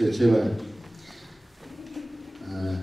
Przyjaciele, e,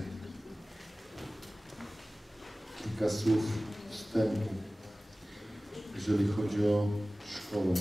kilka słów wstępu, jeżeli chodzi o szkołę.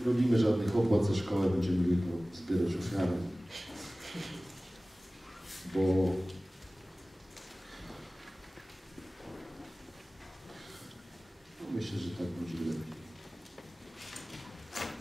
Nie robimy żadnych opłat za szkołę, będziemy tylko zbierać ofiary. Bo myślę, że tak będzie lepiej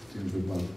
w tym wypadku.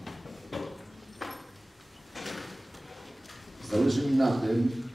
Zależy mi na tym,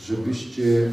żebyście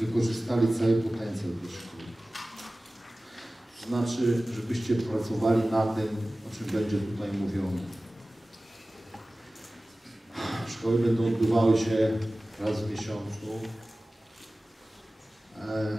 wykorzystali cały potencjał tej szkoły. Znaczy, żebyście pracowali na tym, o czym będzie tutaj mówione. Szkoły będą odbywały się raz w miesiącu. E,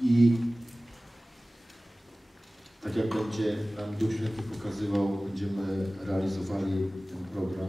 I tak jak będzie nam Duch Święty pokazywał, będziemy realizowali ten program.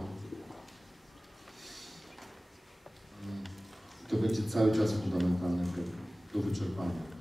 To będzie cały czas fundamentalny program, do wyczerpania.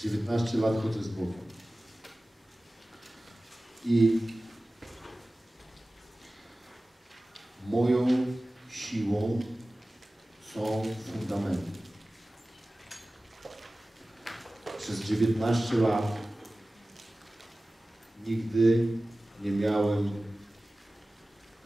Dziewiętnaście lat chodzę z Bogiem. I moją siłą są fundamenty. Przez 19 lat nigdy nie miałem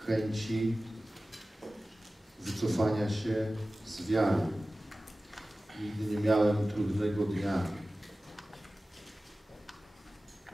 chęci wycofania się z wiary. Nigdy nie miałem trudnego dnia.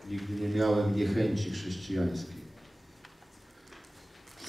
Nigdy nie miałem niechęci chrześcijańskiej.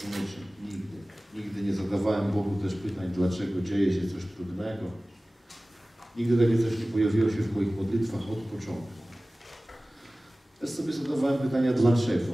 Rozumiecie? Nigdy. Nigdy nie zadawałem Bogu też pytań, dlaczego dzieje się coś trudnego. Nigdy takie coś nie pojawiło się w moich modlitwach od początku. Ja sobie zadawałem pytania, dlaczego?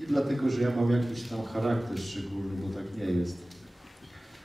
Nie dlatego, że ja mam jakiś tam charakter szczególny, bo tak nie jest,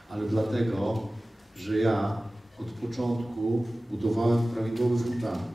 ale dlatego, że ja od początku budowałem prawidłowy fundament.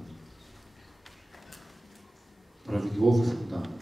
Prawidłowy fundament.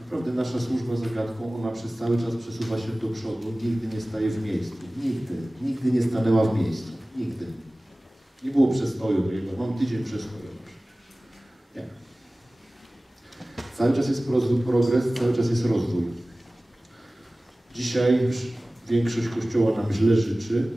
Naprawdę nasza służba zagadką, ona przez cały czas przesuwa się do przodu, nigdy nie staje w miejscu. Nigdy. Nigdy nie stanęła w miejscu. Nigdy. Nie było przestoju, bo mam tydzień przestoju. Nie. Cały czas jest progres, cały czas jest rozwój. Dzisiaj większość Kościoła nam źle życzy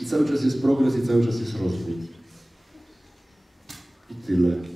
i cały czas jest progres i cały czas jest rozwój. I tyle.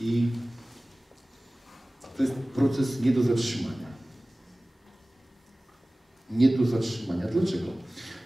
I to jest proces nie do zatrzymania. Nie do zatrzymania. Dlaczego?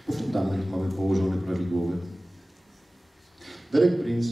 Bo fundament mamy położony prawidłowy. Derek Prince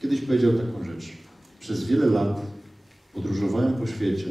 kiedyś powiedział taką rzecz. Przez wiele lat podróżowałem po świecie,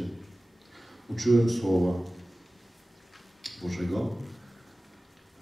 uczyłem Słowa Bożego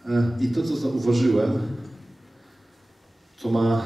e, i to, co zauważyłem, co ma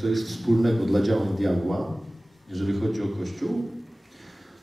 co jest wspólnego dla działań diabła, jeżeli chodzi o Kościół,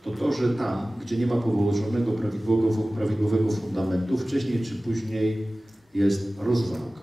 to to, że tam, gdzie nie ma położonego prawidłowego, prawidłowego fundamentu, wcześniej czy później jest rozwałka.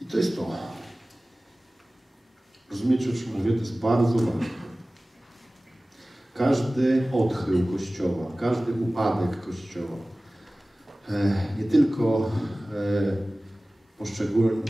I to jest to. Rozumiecie, o czym mówię? To jest bardzo ważne. Każdy odchył Kościoła, każdy upadek Kościoła, e, nie tylko e,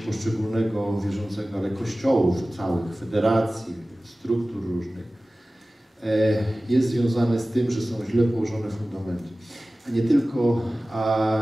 poszczególnego wierzącego, ale kościołów całych, federacji, struktur różnych, e, jest związane z tym, że są źle położone fundamenty. A nie tylko, a,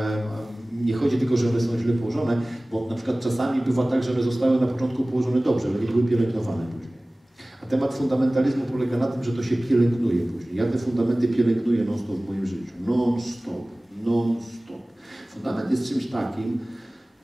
nie chodzi tylko, że one są źle położone, bo na przykład czasami bywa tak, że one zostały na początku położone dobrze, ale nie były pielęgnowane później. A temat fundamentalizmu polega na tym, że to się pielęgnuje później. Ja te fundamenty pielęgnuję non-stop w moim życiu. Non-stop, non-stop. Fundament jest czymś takim,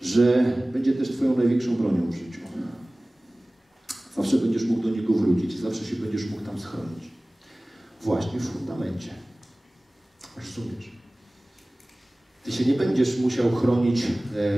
że będzie też Twoją największą bronią w życiu. Zawsze będziesz mógł do niego wrócić, zawsze się będziesz mógł tam schronić. Właśnie w fundamencie. Rozumiesz? Ty się nie będziesz musiał chronić e,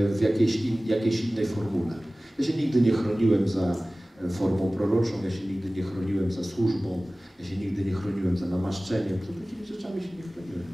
w jakiejś, in, jakiejś innej formule. Ja się nigdy nie chroniłem za e, formą proroczą, ja się nigdy nie chroniłem za służbą, ja się nigdy nie chroniłem za namaszczeniem. To takimi rzeczami się nie chroniłem.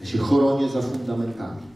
Ja się chronię za fundamentami.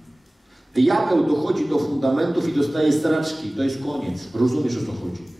Diabeł dochodzi do fundamentów i dostaje straczki. To jest koniec. Rozumiesz o co chodzi?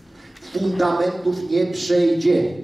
fundamentów nie przejdzie,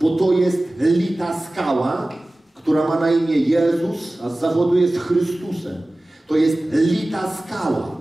bo to jest lita skała, która ma na imię Jezus, a z zawodu jest Chrystusem. To jest lita skała.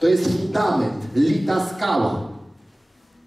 To jest fundament, lita skała.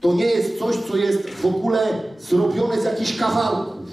To nie jest coś, co jest w ogóle zrobione z jakichś kawałków.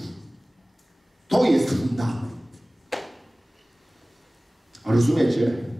To jest fundament. Rozumiecie?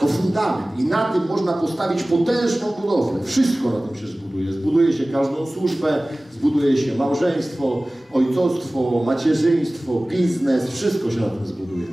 To fundament i na tym można postawić potężną budowlę. Wszystko na tym się zbuduje. Zbuduje się każdą służbę, zbuduje się małżeństwo, ojcostwo, macierzyństwo, biznes, wszystko się na tym zbuduje.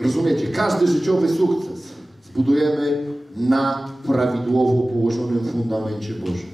Rozumiecie? Każdy życiowy sukces zbudujemy na prawidłowo położonym fundamencie Bożym.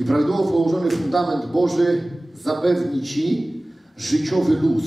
I prawidłowo położony fundament Boży zapewni Ci życiowy luz.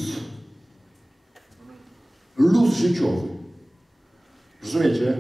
Luz życiowy. Rozumiecie?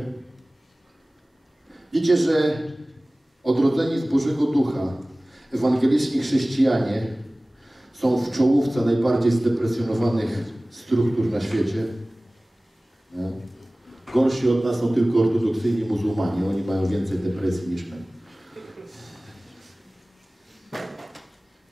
Widzicie, że odrodzeni z Bożego Ducha, ewangeliczni chrześcijanie są w czołówce najbardziej zdepresjonowanych struktur na świecie. Nie? Gorsi od nas są tylko ortodoksyjni muzułmanie. Oni mają więcej depresji niż my.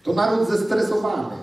To naród zestresowany,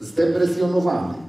zdepresjonowany.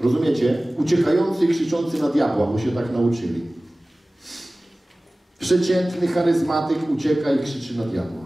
Rozumiecie? Uciekający i krzyczący na diabła, bo się tak nauczyli. Przeciętny charyzmatyk ucieka i krzyczy na diabła.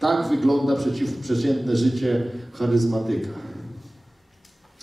Tak wygląda przeciw, przeciętne życie charyzmatyka.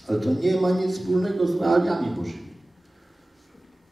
Ale to nie ma nic wspólnego z realiami Bożymi.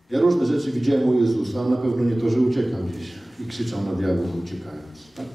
Ja różne rzeczy widziałem u Jezusa, ale na pewno nie to, że uciekał gdzieś i krzyczał na diabła uciekając. Tak?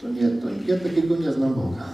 To nie, to ja takiego nie znam Boga.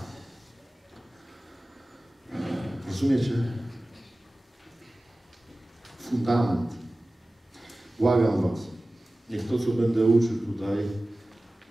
Rozumiecie? Fundament. Błagam Was. Niech to, co będę uczył tutaj,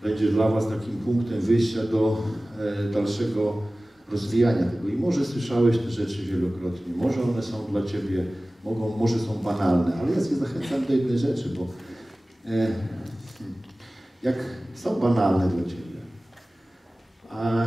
będzie dla Was takim punktem wyjścia do e, dalszego rozwijania tego. I może słyszałeś te rzeczy wielokrotnie, może one są dla Ciebie, mogą, może są banalne, ale ja Cię zachęcam do jednej rzeczy, bo e, jak są banalne dla Ciebie, a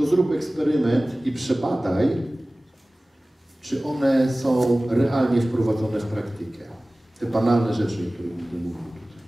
to zrób eksperyment i przebadaj, czy one są realnie wprowadzone w praktykę. Te banalne rzeczy, o których mówił tutaj.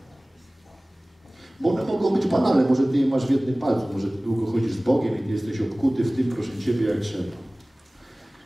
Bo one mogą być banalne, może ty je masz w jednym palcu, może ty długo chodzisz z Bogiem i ty jesteś obkuty w tym, proszę Ciebie, jak trzeba.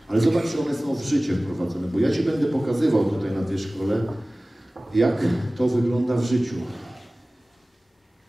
Ale zobacz, czy one są w życie wprowadzone, bo ja Ci będę pokazywał tutaj na tej szkole, jak to wygląda w życiu.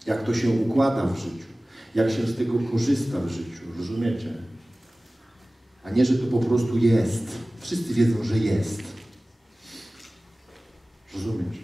Jak to się układa w życiu jak się z tego korzysta w życiu, rozumiecie? A nie, że to po prostu jest. Wszyscy wiedzą, że jest. Rozumiesz?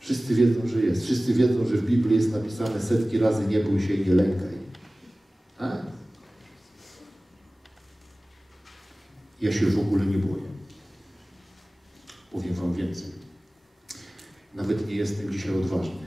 Wszyscy wiedzą, że jest. Wszyscy wiedzą, że w Biblii jest napisane setki razy nie bój się i nie lękaj. A? Ja się w ogóle nie boję. Powiem Wam więcej. Nawet nie jestem dzisiaj odważny.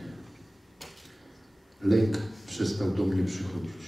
Lęk przestał do mnie przychodzić.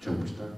Chciałbyś tak?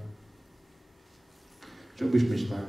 Chciałbyś mieć tak,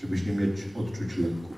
żebyś nie mieć odczuć lęku.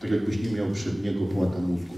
Tak jakbyś nie miał przedniego płata mózgu.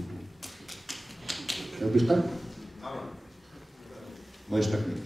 Chciałbyś tak? Możesz tak mieć.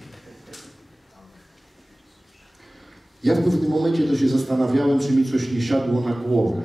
Ja w pewnym momencie to się zastanawiałem, czy mi coś nie siadło na głowę.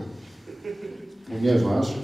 Ponieważ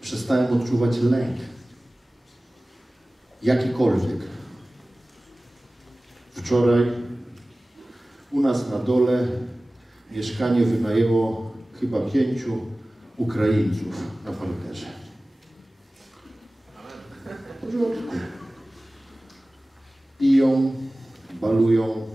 przestałem odczuwać lęk jakikolwiek. Wczoraj u nas na dole mieszkanie wynajęło chyba pięciu Ukraińców na parterze. Piją, balują.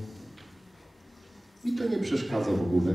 Mi to nie przeszkadza w ogóle.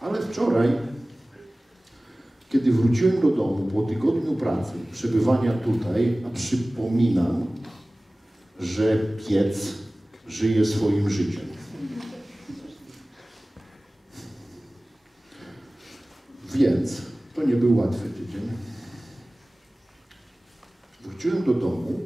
Ale wczoraj kiedy wróciłem do domu po tygodniu pracy, przebywania tutaj, a przypominam, że piec żyje swoim życiem. Więc to nie był łatwy tydzień. Wróciłem do domu,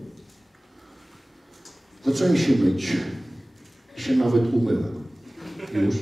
zacząłem się myć się nawet umyłem. Już.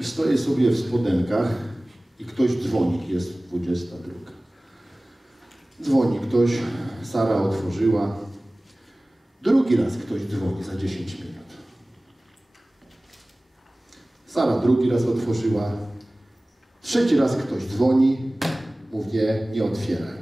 Stoję sobie w spodenkach, ktoś dzwoni, jest 22. Dzwoni ktoś, Sara otworzyła. Drugi raz ktoś dzwoni za 10 minut. Sara drugi raz otworzyła. Trzeci raz ktoś dzwoni. Mówię, nie otwieraj.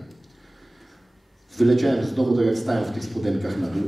Wyleciałem z domu, tak jak stałem w tych spodenkach na dół.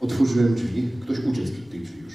Otworzyłem drzwi. Ktoś uciekł z tych drzwi już.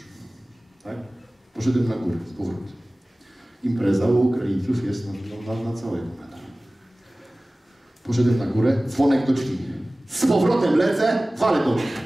Tak? Poszedłem na górę, z powrotem. Impreza u Ukraińców jest na, na, na całego metra. Poszedłem na górę, dzwonek do drzwi. Z powrotem lecę, walę do nich.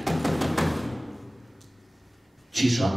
Cisza.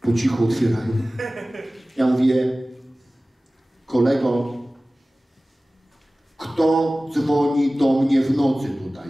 Po cichu otwierają. Ja mówię, kolego, kto dzwoni do mnie w nocy tutaj?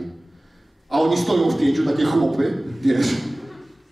A oni stoją w pięciu, takie chłopy, wiesz.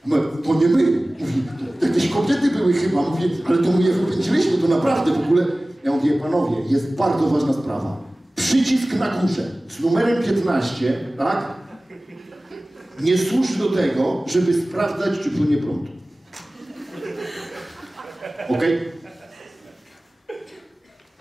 My, to nie my. Mówi, jakieś kobiety były chyba. Mówię, ale to my je wypędziliśmy, to naprawdę w ogóle. Ja mówię, panowie, jest bardzo ważna sprawa. Przycisk na górze z numerem 15, tak? Nie służy do tego, żeby sprawdzać, czy płynie prąd. Okej?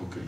Okej.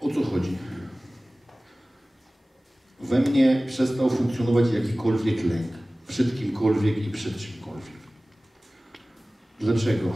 O co chodzi? We mnie przestał funkcjonować jakikolwiek lęk. Przed kimkolwiek i przed czymkolwiek. Dlaczego?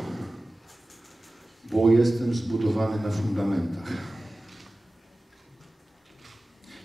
Bo jestem zbudowany na fundamentach.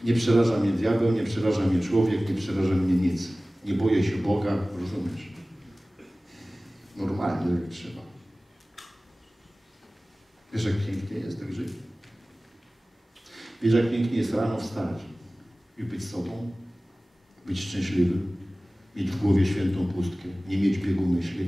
Nie przeraża mnie diabeł, nie przeraża mnie człowiek, nie przeraża mnie nic. Nie boję się Boga, rozumiesz? Normalnie, jak trzeba. Wiesz, jak pięknie jest tak żyć? Wiesz, jak pięknie jest rano wstać i być sobą, być szczęśliwym, mieć w głowie świętą pustkę, nie mieć biegu myśli,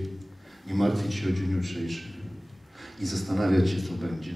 nie martwić się o dzień jutrzejszy, nie zastanawiać się, co będzie,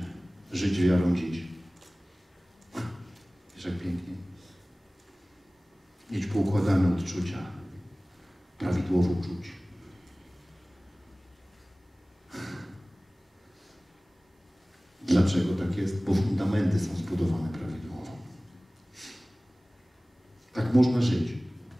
żyć wiarą dziś. Wiesz, jak pięknie? Mieć poukładane odczucia, prawidłowo czuć. Dlaczego tak jest? Bo fundamenty są zbudowane prawidłowo. Tak można żyć.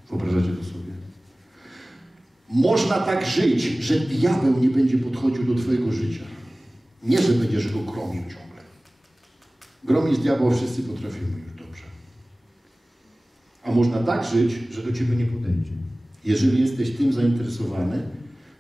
Wyobrażacie to sobie? Można tak żyć, że diabeł nie będzie podchodził do Twojego życia. Nie, że będziesz go gromił ciągle. Gromić diabła wszyscy potrafimy już dobrze. A można tak żyć, że do Ciebie nie podejdzie. Jeżeli jesteś tym zainteresowany,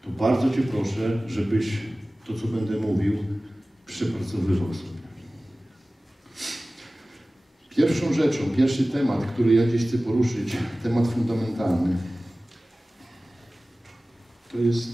to bardzo Cię proszę, żebyś to, co będę mówił, przepracowywał sobie. Pierwszą rzeczą, pierwszy temat, który ja dziś chcę poruszyć, temat fundamentalny, to jest,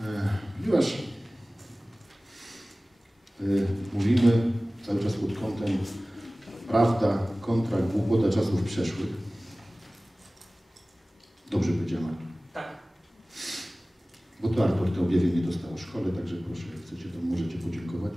e, ponieważ e, mówimy cały czas pod kątem prawda kontra głupota czasów przeszłych. Dobrze powiedziałem, Artur? Tak. Bo to Artur to objawienie dostał w szkole, także proszę, jak chcecie, to możecie podziękować.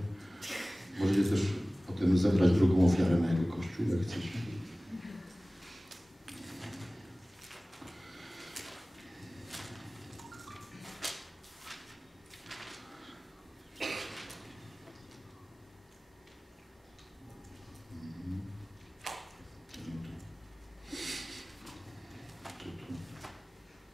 Możecie też potem zebrać drugą ofiarę na jego kościół, jak chcecie.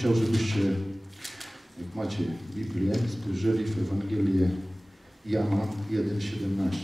Chciał, żebyście, jak macie Biblię, spojrzeli w Ewangelię Jana 1,17.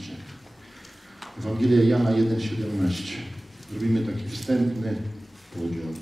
Ewangelia Jana 1,17. Zrobimy taki wstępny podział.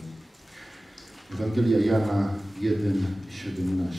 Ewangelia Jana 1,17.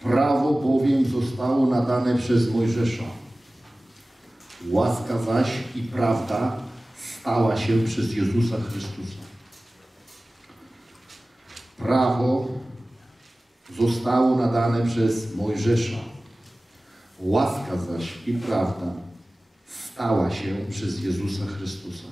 Prawo bowiem zostało nadane przez Mojżesza. Łaska zaś i prawda stała się przez Jezusa Chrystusa. Prawo zostało nadane przez Mojżesza. Łaska zaś i prawda stała się przez Jezusa Chrystusa.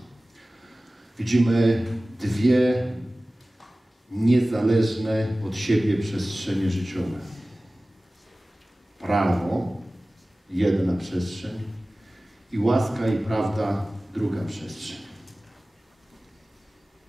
Widzimy dwie niezależne od siebie przestrzenie życiowe. Prawo, jedna przestrzeń, i łaska i prawda, druga przestrzeń.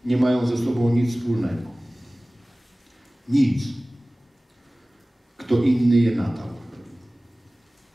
Nie mają ze sobą nic wspólnego. Nic. Kto inny je nadał.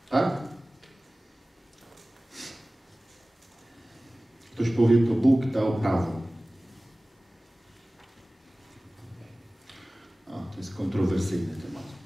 Tak? Ktoś powie, to Bóg dał prawo. A, to jest kontrowersyjny temat.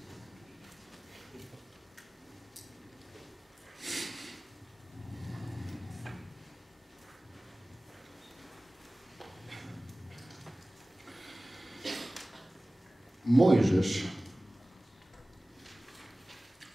Mojżesz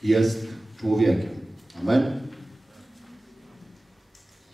jest człowiekiem. Amen.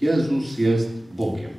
Jezus jest Bogiem.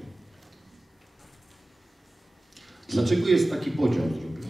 Dlaczego jest taki podział zrobiony?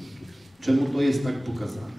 Czemu to jest tak pokazane?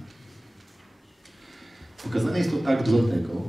Pokazane jest to tak dlatego,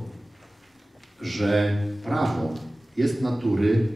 że prawo jest natury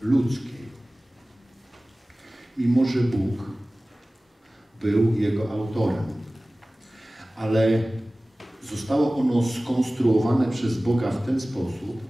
ludzkiej. Mimo, że Bóg był jego autorem. Ale zostało ono skonstruowane przez Boga w ten sposób,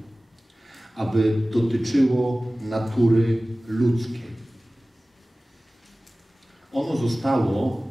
aby dotyczyło natury ludzkiej. Ono zostało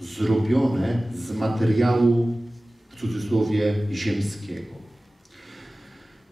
zrobione z materiału, w cudzysłowie, ziemskiego.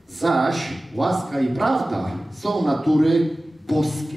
Zaś łaska i prawda są natury boskiej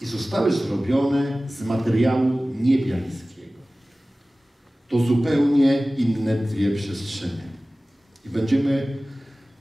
i zostały zrobione z materiału niebiańskiego. To zupełnie inne dwie przestrzenie. I będziemy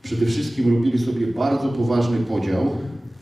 przede wszystkim robili sobie bardzo poważny podział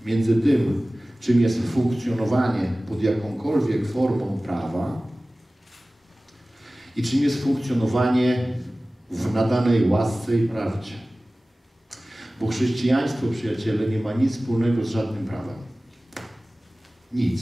między tym, czym jest funkcjonowanie pod jakąkolwiek formą prawa i czym jest funkcjonowanie w nadanej łasce i prawdzie. Bo chrześcijaństwo, przyjaciele, nie ma nic wspólnego z żadnym prawem. Nic.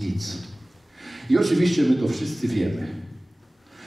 Nic. I oczywiście my to wszyscy wiemy.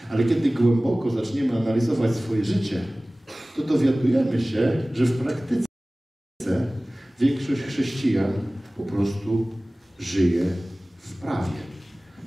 Ale kiedy głęboko zaczniemy analizować swoje życie, to dowiadujemy się, że w praktyce większość chrześcijan po prostu żyje w prawie,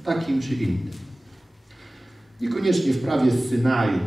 takim czy innym. Niekoniecznie w prawie z Synaju,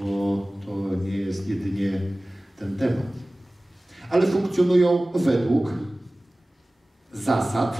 bo to nie jest jedynie ten temat, ale funkcjonują według zasad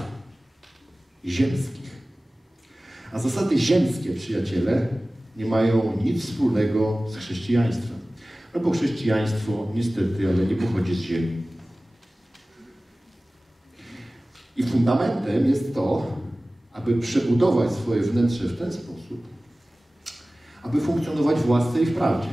ziemskich. A zasady ziemskie, przyjaciele, nie mają nic wspólnego z chrześcijaństwem. No bo chrześcijaństwo niestety, ale nie pochodzi z ziemi. I fundamentem jest to, aby przebudować swoje wnętrze w ten sposób, aby funkcjonować w łasce i w prawdzie,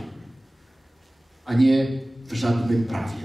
a nie w żadnym prawie.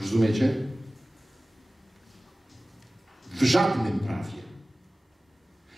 Rozumiecie? W żadnym prawie.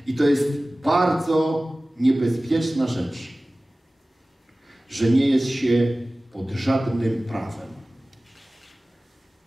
I to jest bardzo niebezpieczna rzecz, że nie jest się pod żadnym prawem.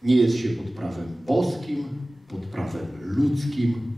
Nie jest się pod prawem boskim, pod prawem ludzkim,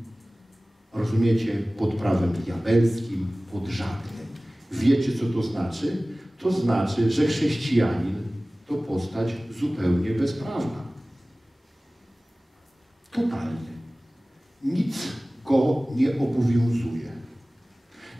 rozumiecie, pod prawem diabelskim, pod żadnym. Wiecie, co to znaczy? To znaczy, że chrześcijanin to postać zupełnie bezprawna. Totalnie. Nic go nie obowiązuje.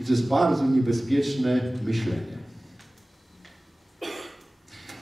I to jest bardzo niebezpieczne myślenie.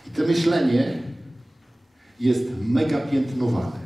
I to myślenie jest mega piętnowane.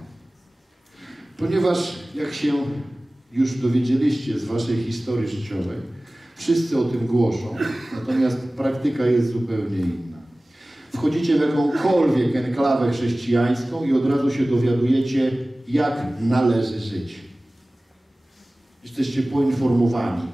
Ponieważ, jak się już dowiedzieliście z waszej historii życiowej, wszyscy o tym głoszą, natomiast praktyka jest zupełnie inna. Wchodzicie w jakąkolwiek enklawę chrześcijańską i od razu się dowiadujecie, jak należy żyć. Jesteście poinformowani.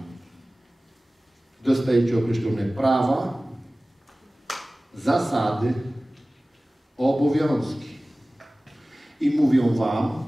Dostajecie określone prawa, zasady, obowiązki. I mówią wam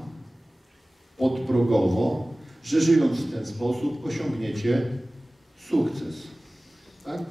podprogowo, że żyjąc w ten sposób osiągniecie sukces. Tak?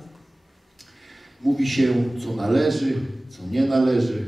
Mówi się, co należy, co nie należy.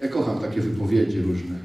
Ja kocham takie wypowiedzi różne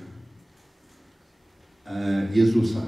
e, Jezusa.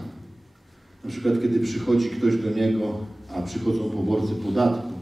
Na przykład, kiedy przychodzi ktoś do Niego, a przychodzą poborcy podatku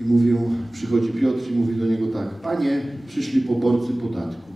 i mówią, przychodzi Piotr i mówi do Niego tak, Panie, przyszli poborcy podatku.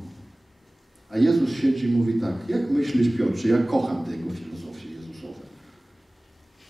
A Jezus siedzi i mówi tak, jak myślisz Piotrze, ja kocham tego filozofię Jezusowe.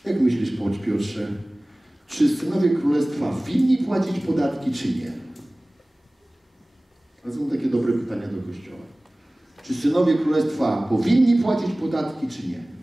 Jak myślisz Piotrze, czy synowie królestwa winni płacić podatki, czy nie? To są takie dobre pytania do Kościoła. Czy synowie królestwa powinni płacić podatki, czy nie?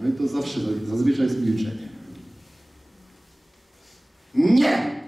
No i to zawsze, zazwyczaj jest milczenie. Nie!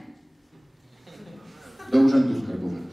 Do urzędu skarbowego.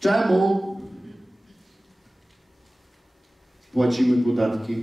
Czemu płacimy podatki?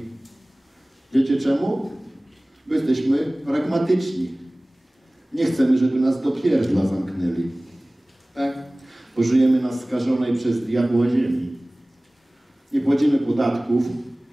Wiecie czemu? Bo jesteśmy pragmatyczni. Nie chcemy, żeby nas do pierdla zamknęli. Tak? Bo żyjemy na skażonej przez diabła ziemi. Podatków,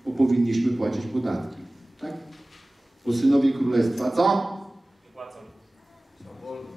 bo powinniśmy płacić podatki. Tak? Bo synowie królestwa co? Nie płacą. Są wolni.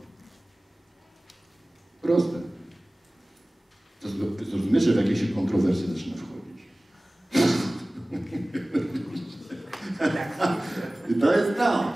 Proste. To zro- Zrozumiesz, że w jakieś się kontrowersje zaczyna wchodzić. I to jest to.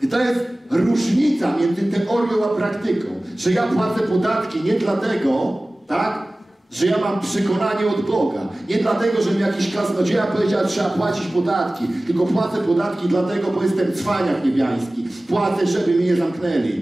I to jest różnica między teorią a praktyką. Że ja płacę podatki nie dlatego, tak, że ja mam przekonanie od Boga. Nie dlatego, że mi jakiś kaznodzieja powiedział, że trzeba płacić podatki. Tylko płacę podatki dlatego, bo jestem cwaniak niebiański. Płacę, żeby mnie zamknęli.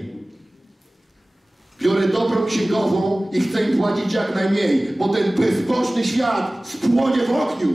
Biorę dobrą księgową i chcę im płacić jak najmniej, bo ten bezbożny świat spłonie w ogniu.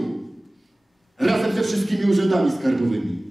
Razem ze wszystkimi urzędami skarbowymi.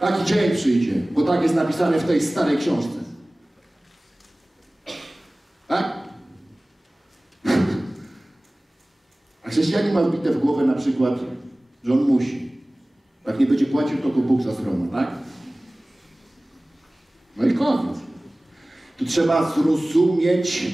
Taki dzień przyjdzie, bo tak jest napisane w tej starej książce. Tak? A chrześcijanin ma wbite w głowę na przykład, że on musi. Jak nie będzie płacił, to go Bóg zastrona, tak? No i koniec. Tu trzeba zrozumieć,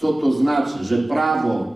co to znaczy, że prawo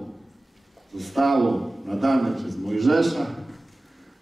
zostało nadane przez Mojżesza,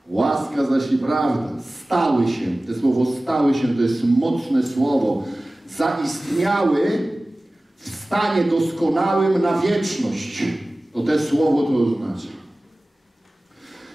łaska zaś i prawda stały się. To słowo stały się to jest mocne słowo. Zaistniały w stanie doskonałym na wieczność. To te słowo to oznacza.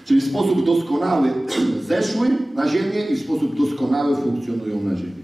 Czyli w sposób doskonały zeszły na ziemię i w sposób doskonały funkcjonują na ziemi.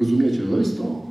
Rozumiecie? To jest to.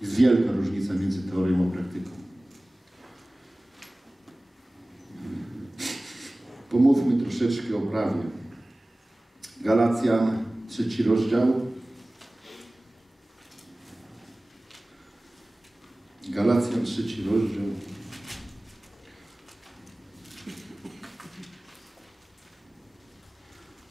Jest wielka różnica między teorią a praktyką. Pomówmy troszeczkę o prawie. Galacjan, trzeci rozdział. Galacjan, trzeci rozdział.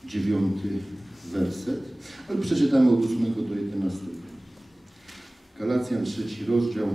Dziewiąty werset. Ale przeczytamy od 8 do 11. Galacjan, trzeci rozdział.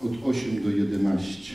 Od 8 do 11.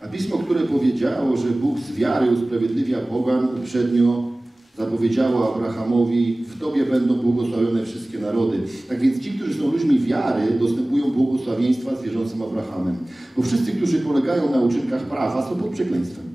A pismo, które powiedziało, że Bóg z wiary usprawiedliwia pogan, uprzednio zapowiedziało Abrahamowi, w Tobie będą błogosławione wszystkie narody. Tak więc ci, którzy są ludźmi wiary, dostępują błogosławieństwa z wierzącym Abrahamem. Bo wszyscy, którzy polegają na uczynkach prawa, są pod przekleństwem.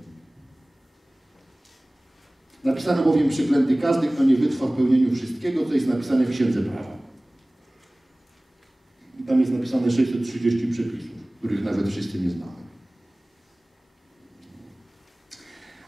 Napisano bowiem przeklęty każdy, kto nie wytrwa w pełnieniu wszystkiego, co jest napisane w Księdze Prawa. I tam jest napisane 630 przepisów, których nawet wszyscy nie znamy.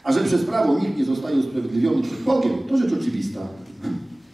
A że przez prawo nikt nie zostaje usprawiedliwiony przed Bogiem, to rzecz oczywista,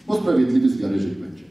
bo sprawiedliwy z wiary żyć będzie.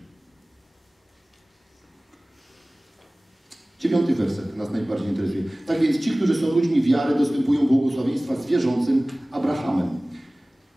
Dziewiąty werset nas najbardziej interesuje. Tak więc ci, którzy są ludźmi wiary, dostępują błogosławieństwa z wierzącym Abrahamem.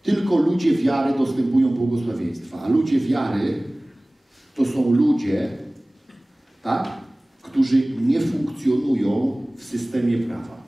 Tylko ludzie wiary dostępują błogosławieństwa, a ludzie wiary to są ludzie, tak, którzy nie funkcjonują w systemie prawa.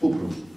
Po prostu.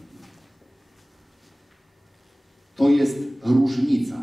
To jest różnica.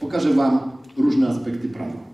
Pokażę Wam różne aspekty prawa.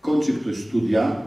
Kończy ktoś studia,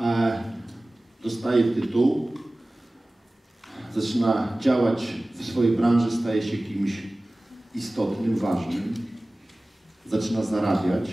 e, dostaje tytuł, zaczyna działać w swojej branży, staje się kimś istotnym, ważnym, zaczyna zarabiać,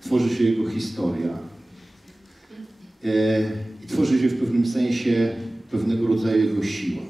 tworzy się jego historia e, i tworzy się w pewnym sensie pewnego rodzaju jego siła.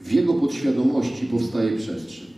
W jego podświadomości powstaje przestrzeń.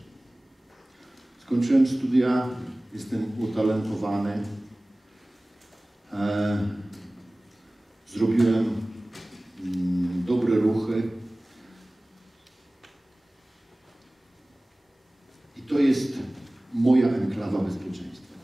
Skończyłem studia, jestem utalentowany. E, zrobiłem mm, dobre ruchy. I to jest moja enklawa bezpieczeństwa.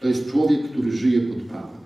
To jest człowiek, który żyje pod prawem.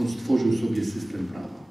On stworzył sobie system prawa.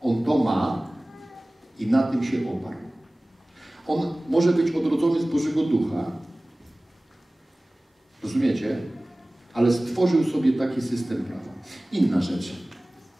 On to ma i na tym się oparł. On może być odrodzony z Bożego Ducha. Rozumiecie? Ale stworzył sobie taki system prawa. Inna rzecz.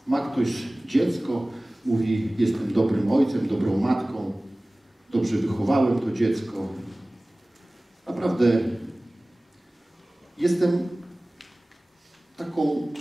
Ma ktoś dziecko, mówi, jestem dobrym ojcem, dobrą matką, dobrze wychowałem to dziecko. Naprawdę jestem taką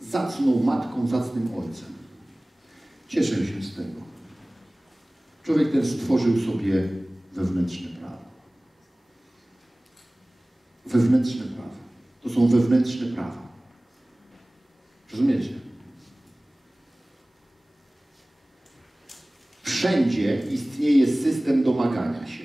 zacną matką, zacnym ojcem. Cieszę się z tego. Człowiek ten stworzył sobie wewnętrzne prawo. Wewnętrzne prawo. To są wewnętrzne prawa. Rozumiecie? Wszędzie istnieje system domagania się.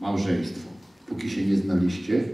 Małżeństwo. Póki się nie znaliście,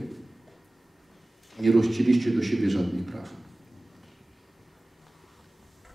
nie rozcięliście do siebie żadnych praw.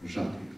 Żadnych.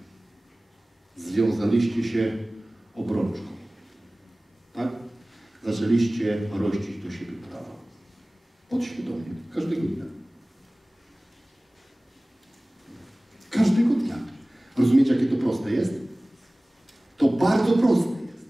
Związaliście się obrączką. Tak? Zaczęliście rościć do siebie prawa. Podświadomie. Każdego dnia. Każdego dnia. Rozumiecie, jakie to proste jest? To bardzo proste jest.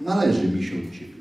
Należy mi się od Ciebie.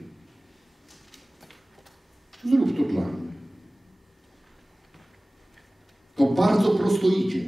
Zrób to dla mnie. To bardzo prosto idzie.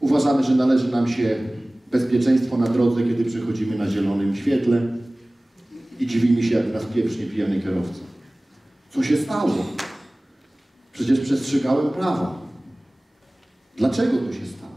Uważamy, że należy nam się bezpieczeństwo na drodze, kiedy przechodzimy na zielonym świetle i dziwimy się, jak nas pieprznie pijany kierowca. Co się stało? Przecież przestrzegałem prawa. Dlaczego to się stało?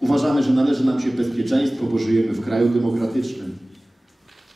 Uważamy, że należy nam się bezpieczeństwo, bo żyjemy w kraju demokratycznym.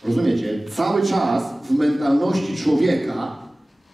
Rozumiecie? Cały czas w mentalności człowieka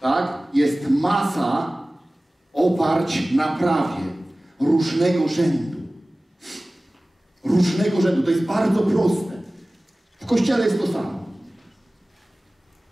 tak, jest masa oparć na prawie różnego rzędu. Różnego rzędu. To jest bardzo proste. W kościele jest to samo.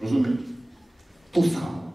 Rozumiecie? To samo.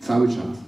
Cały czas.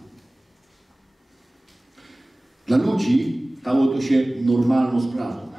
Dla ludzi stało to się normalną sprawą.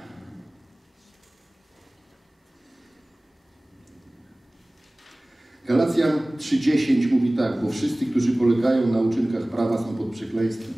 Galacjan 3:10 mówi tak, bo wszyscy, którzy polegają na uczynkach prawa są pod przekleństwem.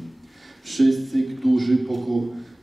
Wszyscy, którzy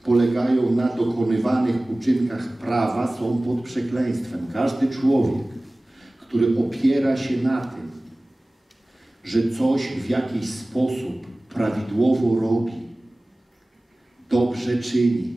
polegają na dokonywanych uczynkach prawa są pod przekleństwem. Każdy człowiek, który opiera się na tym, że coś w jakiś sposób prawidłowo robi, dobrze czyni.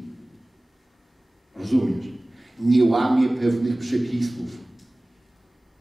Rozumiesz? Nie łamie pewnych przepisów.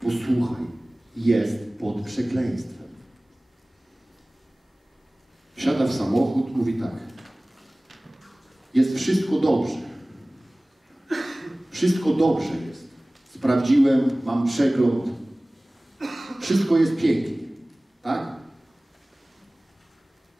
Posłuchaj, jest pod przekleństwem. Wsiada w samochód, mówi tak. Jest wszystko dobrze. Wszystko dobrze jest. Sprawdziłem, mam przegląd. Wszystko jest pięknie. Tak?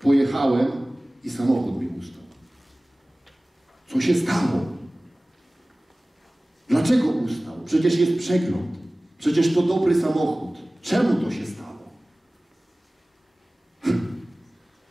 Pojechałem i samochód mi ustał. Co się stało? Dlaczego ustał? Przecież jest przegląd. Przecież to dobry samochód. Czemu to się stało?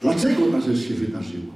Dlaczego ta rzecz się wydarzyła?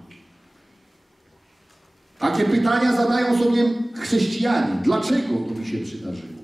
Takie pytania zadają sobie chrześcijanie. Dlaczego to mi się przydarzyło?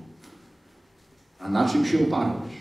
A na czym się oparłeś?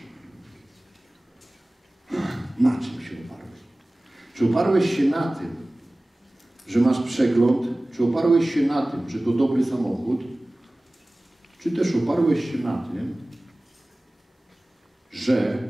Na czym się oparłeś? Czy oparłeś się na tym, że masz przegląd? Czy oparłeś się na tym, że to dobry samochód? Czy też oparłeś się na tym, że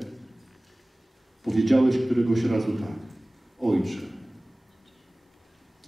powiedziałeś któregoś razu tak, Ojcze,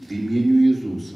w imieniu Jezusa,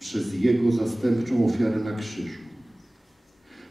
przez Jego zastępczą ofiarę na krzyżu,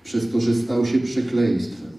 przez to, że stał się przekleństwem,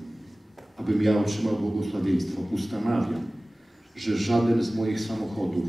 abym ja otrzymał błogosławieństwo, ustanawiam, że żaden z moich samochodów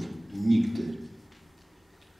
nigdy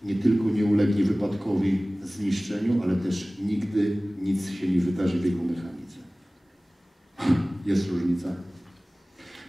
nie tylko nie ulegnie wypadkowi zniszczeniu, ale też nigdy nic się nie wydarzy w jego mechanice. Jest różnica.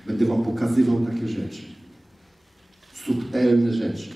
Będę Wam pokazywał takie rzeczy. Subtelne rzeczy,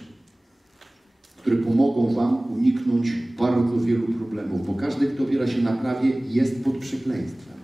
które pomogą Wam uniknąć bardzo wielu problemów, bo każdy, kto opiera się na prawie, jest pod przekleństwem.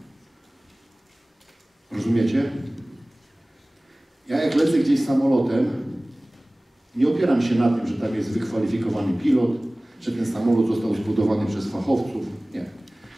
Rozumiecie? Ja jak lecę gdzieś samolotem, nie opieram się na tym, że tam jest wykwalifikowany pilot, że ten samolot został zbudowany przez fachowców. Nie.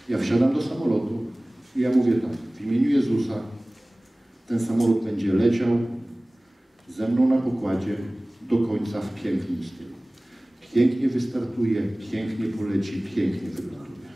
Ja wsiadam do samolotu ja mówię tak, w imieniu Jezusa ten samolot będzie leciał ze mną na pokładzie do końca w pięknym stylu. Pięknie wystartuje, pięknie poleci, pięknie wyląduje.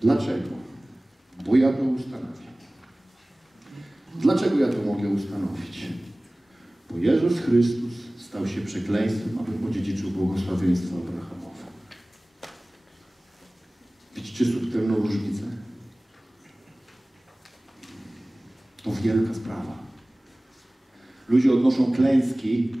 Dlaczego? Bo ja to ustanawiam. Dlaczego ja to mogę ustanowić? Bo Jezus Chrystus stał się przekleństwem, aby odziedziczył błogosławieństwo Abrahamowe. Widzicie subtelną różnicę? Wielka sprawa. Ludzie odnoszą klęski,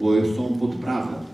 bo są pod prawem.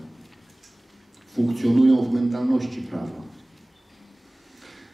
Funkcjonują w mentalności prawa.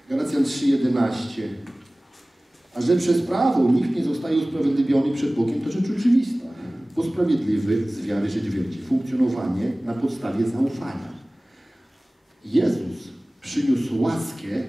Galacjan 3:11. A że przez prawo nikt nie zostaje usprawiedliwiony przed Bogiem, to rzecz oczywista. Bo sprawiedliwy z wiary żyć. Funkcjonowanie na podstawie zaufania. Jezus przyniósł łaskę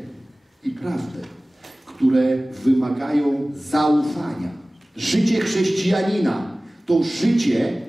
i prawdę, które wymagają zaufania. Życie chrześcijanina to życie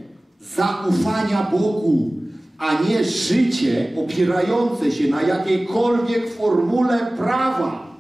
zaufania Bogu, a nie życie opierające się na jakiejkolwiek formule prawa.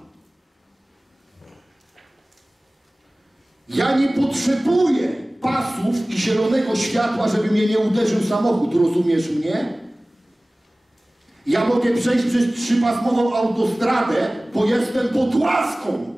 Ja nie potrzebuję pasów i zielonego światła, żeby mnie nie uderzył samochód, rozumiesz mnie? Ja mogę przejść przez trzypasmową autostradę, bo jestem pod łaską.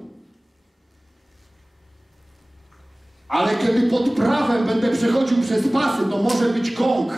Ale kiedy pod prawem będę przechodził przez pasy, to może być kąk.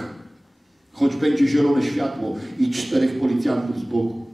Choć będzie zielone światło i czterech policjantów z boku.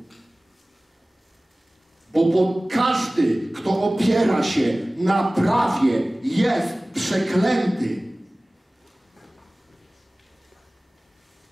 Bo, bo każdy, kto opiera się na prawie, jest przeklęty.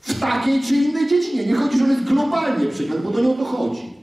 W takiej czy innej dziedzinie. Nie chodzi, że on jest globalnie przeklęty, bo do nie o to chodzi.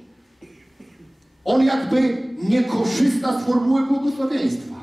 On jakby nie korzysta z formuły błogosławieństwa.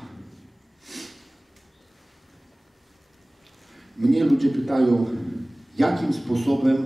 Mnie ludzie pytają, jakim sposobem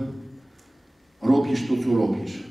robisz to, co robisz.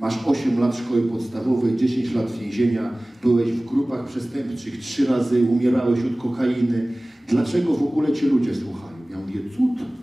Masz 8 lat szkoły podstawowej, 10 lat więzienia, byłeś w grupach przestępczych, trzy razy umierałeś od kokainy. Dlaczego w ogóle cię ludzie słuchają? Ja mówię, cud.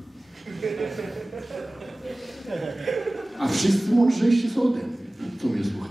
A wszyscy mądrzejsi są ode mnie, co mnie słuchają.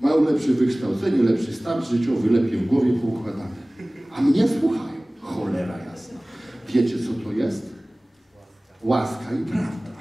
Mają lepsze wykształcenie, lepszy stan życiowy, lepiej w głowie poukładane. A mnie słuchają. Cholera jasna. Wiecie, co to jest? Łaska i prawda.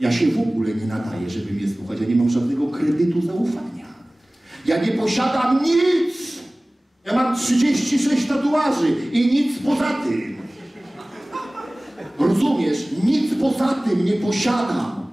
Ja się w ogóle nie nadaję, żeby mnie słuchać. Ja nie mam żadnego kredytu zaufania. Ja nie posiadam nic. Ja mam 36 tatuaży i nic poza tym. Rozumiesz? Nic poza tym nie posiadam.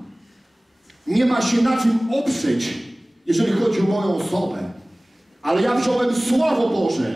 Nie ma się na czym oprzeć, jeżeli chodzi o moją osobę. Ale ja wziąłem Słowo Boże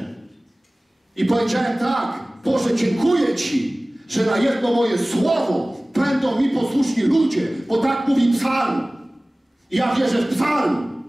i powiedziałem tak, Boże, dziękuję Ci, że na jedno moje słowo będą mi posłuszni ludzie, bo tak mówi psalm. Ja wierzę w psalm,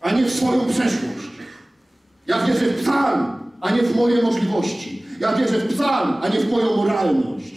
a nie w swoją przeszłość. Ja wierzę w psalm, a nie w moje możliwości. Ja wierzę w psalm, a nie w moją moralność.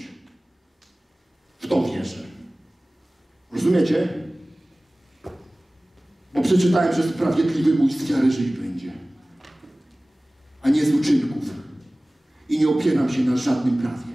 W to wierzę. Rozumiecie? Bo przeczytałem, że sprawiedliwy mój z wiary żyć będzie, a nie z uczynków. I nie opieram się na żadnym prawie.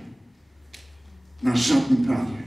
Na żadnym prawie.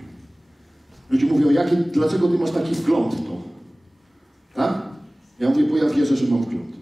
Ludzie mówią, jakie, dlaczego ty masz taki wgląd w to? Tak? Ja mówię, bo ja wierzę, że mam wgląd.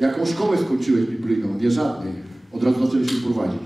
Jaką szkołę skończyłeś biblijną? Nie żadnej. Od razu zaczęliśmy prowadzić.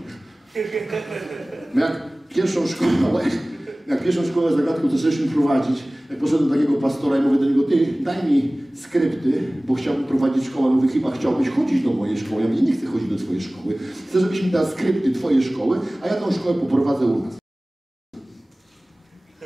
Jak pierwszą szkołę, jak pierwszą szkołę zagadką zaczęliśmy prowadzić, jak poszedłem do takiego pastora i mówię do niego, ty daj mi skrypty, bo chciałbym prowadzić szkołę. Mówię, chyba chciałbyś chodzić do mojej szkoły. Ja mówię, nie chcę chodzić do twojej szkoły. Chcę, żebyś mi dał skrypty twojej szkoły, a ja tą szkołę poprowadzę u nas.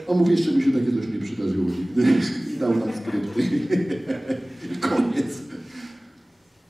On mówi, jeszcze mi się takie coś nie przydarzyło dał nam skrypty. Koniec.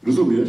Rozumiesz?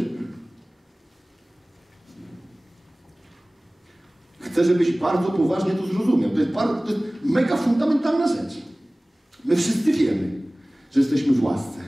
Chcę, żebyś bardzo poważnie to zrozumiał. To jest, bardzo, to jest mega fundamentalna rzecz. My wszyscy wiemy, że jesteśmy w łasce,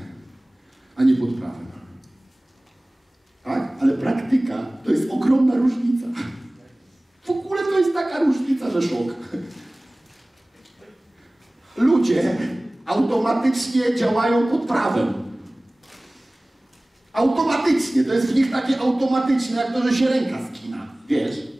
a nie pod prawem. Tak? Ale praktyka to jest ogromna różnica. W ogóle to jest taka różnica, że szok. Ludzie automatycznie działają pod prawem. Automatycznie. To jest w nich takie automatyczne, jak to, że się ręka skina. Wiesz?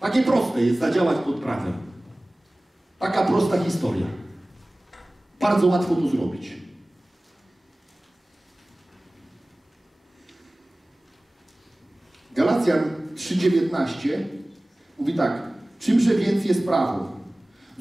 Takie proste jest zadziałać pod prawem. Taka prosta historia. Bardzo łatwo to zrobić. Galacjan 3,19 mówi tak. Czymże więc jest prawo?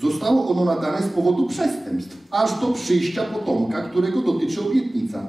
Zostało ono nadane z powodu przestępstw, aż do przyjścia potomka, którego dotyczy obietnica.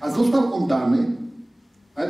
A został on dany,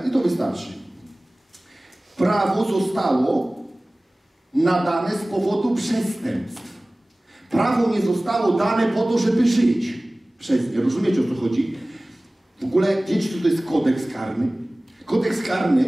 i to wystarczy. Prawo zostało nadane z powodu przestępstw. Prawo nie zostało dane po to, żeby żyć przez nie. Rozumiecie o co chodzi? W ogóle wiecie, co to jest kodeks karny? Kodeks karny,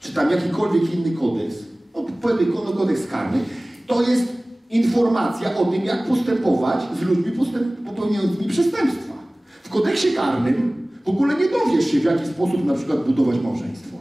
czy tam jakikolwiek inny kodeks, no powiedzmy kodeks karny, to jest informacja o tym, jak postępować z ludźmi postęp- popełniającymi przestępstwa. W kodeksie karnym w ogóle nie dowiesz się, w jaki sposób na przykład budować małżeństwo.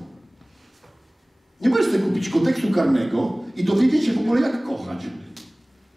Nie możesz sobie kupić kodeksu karnego i dowiedzieć się w ogóle, jak kochać.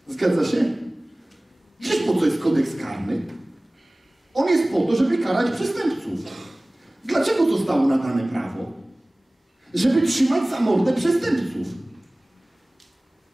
Zgadza się? Wiesz, po co jest kodeks karny? On jest po to, żeby karać przestępców. Dlaczego zostało nadane prawo? Żeby trzymać za mordę przestępców.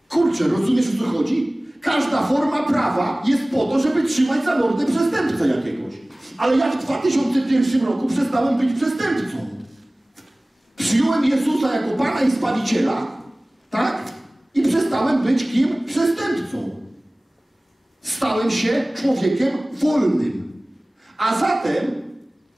Kurczę, rozumiesz o co chodzi? Każda forma prawa jest po to, żeby trzymać za mordę przestępcę jakiegoś. Ale ja w 2001 roku przestałem być przestępcą. Przyjąłem Jezusa jako Pana i Zbawiciela, tak? I przestałem być kim? Przestępcą. Stałem się człowiekiem wolnym. A zatem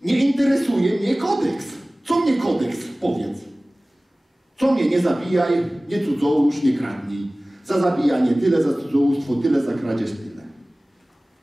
nie interesuje mnie kodeks. Co mnie kodeks? Powiedz. Co mnie nie zabijaj, nie cudzołóż, nie kradnij. Za zabijanie tyle, za cudzołóstwo tyle, za kradzież tyle.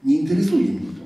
Nie interesuje mnie to.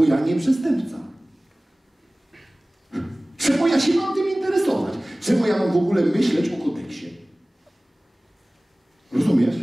Bo ja nie przestępca. Czemu ja się mam tym? Czemu ja mam w ogóle myśleć o kodeksie? Rozumiesz?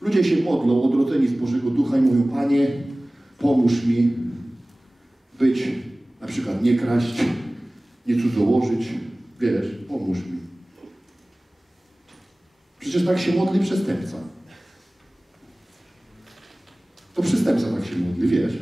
Ludzie się modlą, odrodzeni z Bożego Ducha i mówią, Panie, pomóż mi być, na przykład nie kraść, nie cudzołożyć, wiesz, pomóż mi. Przecież tak się modli przestępca. To przestępca tak się modli, wiesz.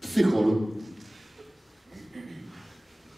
Psychol.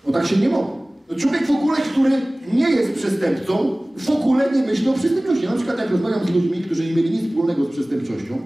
No tak się nie modli. No człowiek w ogóle, który nie jest przestępcą, w ogóle nie myśli o przestępczości. Na przykład jak rozmawiam z ludźmi, którzy nie mieli nic wspólnego z przestępczością,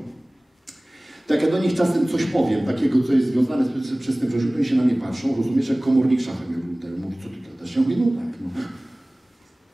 to jak ja do nich czasem coś powiem, takiego, co jest związane z przestępczością, oni się na mnie patrzą, rozumiesz, jak komornik szafem mnie oglądają. Mówi, co ty gadasz? Ja mówię, no tak, no.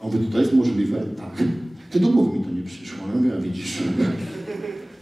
A on mówi, to jest możliwe? Tak. Ty do głowy mi to nie przyszło. Ja mówię, a widzisz.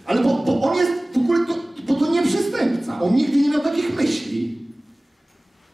Ale bo, bo on jest w ogóle, to, bo to nie przestępca. On nigdy nie miał takich myśli.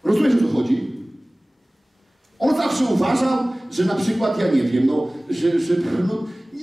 Rozumiesz, o co chodzi? Zawsze uważał, że na przykład, ja nie wiem, no, że, że no,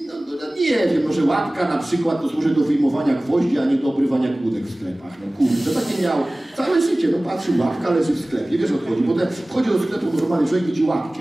no, no, nie wiem, no, że łapka na przykład to służy do wyjmowania gwoździ, a nie do obrywania kłódek w sklepach. No kurde, takie miał całe życie, no patrzy, łapka leży w sklepie, wiesz o co chodzi, bo ten wchodzi do sklepu, normalny człowiek widzi łapkę,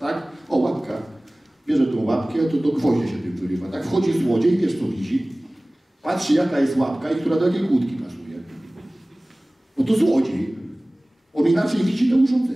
tak? O, łapka. Bierze tą łapkę, to do gwoździa się tym wyrywa, tak? Wchodzi złodziej, wiesz co widzi? Patrzy jaka jest łapka i która do jakiej kłódki pasuje. No to złodziej. On inaczej widzi to urządzenie.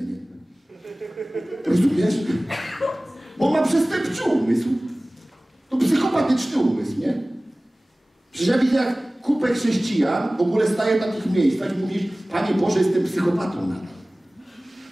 Rozumiesz? Bo ma przestępczy umysł. To psychopatyczny umysł, nie? Przecież ja widzę, jak kupę chrześcijan w ogóle staje w takich miejscach i mówisz, Panie Boże, jestem psychopatą nadal.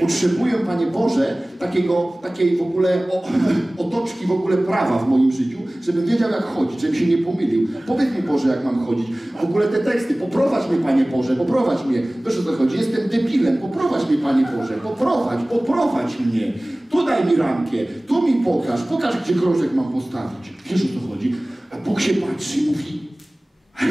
Potrzebuję, Panie Boże, takiego, takiej w ogóle o, otoczki w ogóle prawa w moim życiu, żebym wiedział, jak chodzić, żebym się nie pomylił. Powiedz mi, Boże, jak mam chodzić. W ogóle te teksty, poprowadź mnie, Panie Boże, poprowadź mnie. Wiesz o co chodzi? Jestem debilem, poprowadź mnie, Panie Boże, poprowadź, poprowadź mnie. Tu daj mi ramkę, tu mi pokaż, pokaż, gdzie krążek mam postawić. Wiesz o co chodzi? A Bóg się patrzy i mówi,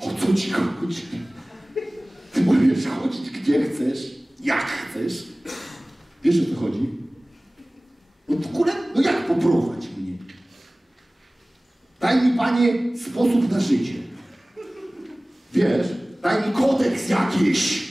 o co ci chodzi? Ty możesz chodzić gdzie chcesz, jak chcesz. Wiesz o co chodzi? No w ogóle, no jak poprowadź mnie? Daj mi, Panie, sposób na życie. Wiesz, daj mi kodeks jakiś.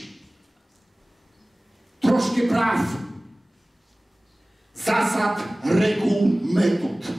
Troszkę praw. Zasad, reguł, metod.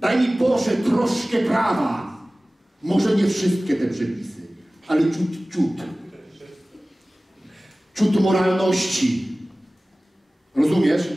Daj mi, Boże, troszkę prawa. Może nie wszystkie te przepisy, ale ciut, ciut. Ciut moralności. Rozumiesz?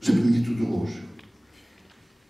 Żeby mnie tu dołożył.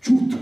Ciut.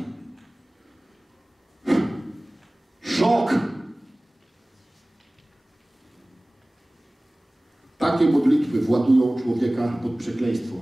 Szok. Takie modlitwy władują człowieka pod przekleństwo.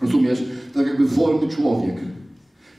Rozumiesz? Tak jakby wolny człowiek.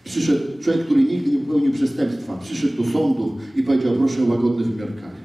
Przyszedł człowiek, który nigdy nie popełnił przestępstwa, przyszedł do sądu i powiedział, proszę łagodny wymiar kary.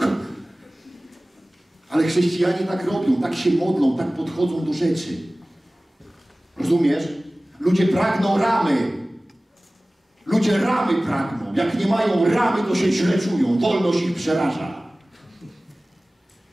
Ale chrześcijanie tak robią, tak się modlą, tak podchodzą do rzeczy. Rozumiesz? Ludzie pragną ramy. Ludzie ramy pragną. Jak nie mają ramy, to się źle czują. Wolność ich przeraża.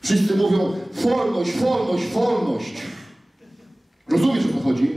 Wszyscy mówią wolność, wolność, wolność. Rozumiesz o co chodzi?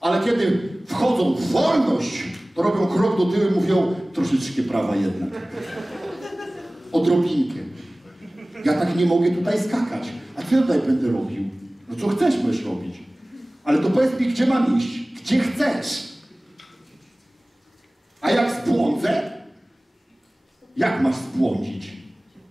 Ale kiedy wchodzą w wolność, to robią krok do tyłu i mówią troszeczkę prawa jednak. Odrobinkę. Ja tak nie mogę tutaj skakać. A co ja tutaj będę robił? No co chcesz możesz robić? Ale to powiedz mi, gdzie mam iść? Gdzie chcesz? A jak zbłądzę? Jak masz zbłądzić?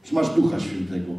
Czy masz Ducha Świętego?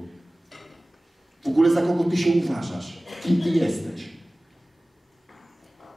W ogóle za kogo ty się uważasz? Kim ty jesteś?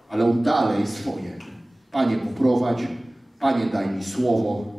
Ale on dalej swoje. Panie, poprowadź. Panie, daj mi słowo.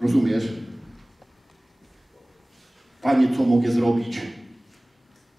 Rozumiesz? Panie, co mogę zrobić,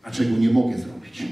a czego nie mogę zrobić?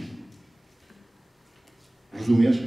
Rozumiesz?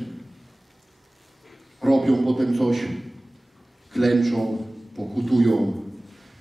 Robią potem coś, klęczą, pokutują,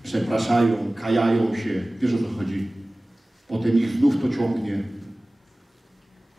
przepraszają, kajają się. Wiesz o co chodzi? Potem ich znów to ciągnie.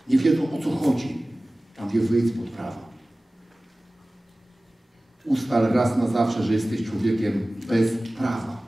Nie wiedzą o co chodzi. Tam wie wyjdź spod prawa. Ustal raz na zawsze, że jesteś człowiekiem bez prawa.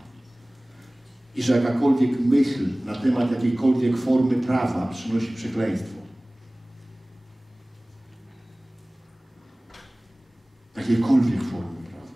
I że jakakolwiek myśl na temat jakiejkolwiek formy prawa przynosi przekleństwo. Jakiejkolwiek formy prawa.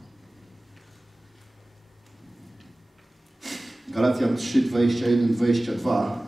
Galacjan 3, 21, 22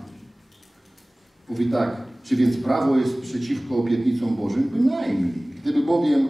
mówi tak, czy więc prawo jest przeciwko obietnicom Bożym? Bynajmniej. Gdyby bowiem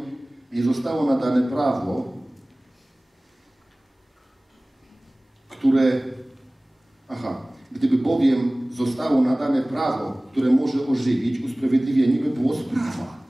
nie zostało nadane prawo, które Aha. Gdyby bowiem zostało nadane prawo, które może ożywić, usprawiedliwienie by było z prawa.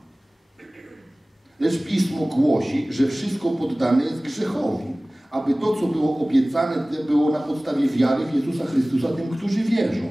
Lecz Pismo głosi, że wszystko poddane jest grzechowi, aby to, co było obiecane, było na podstawie wiary w Jezusa Chrystusa tym, którzy wierzą.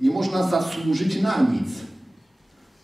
Nie można zasłużyć na nic.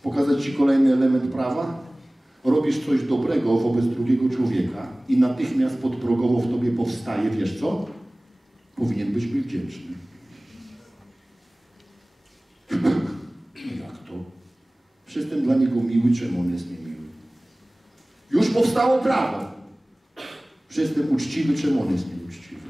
Pokazać Ci kolejny element prawa? Robisz coś dobrego wobec drugiego człowieka i natychmiast podprogowo w Tobie powstaje, wiesz co? powinien być mi wdzięczny. No jak to? Przecież dla niego miły, czemu on jest niemiły? Już powstało prawo. Przecież jestem uczciwy, czemu on jest nieuczciwy?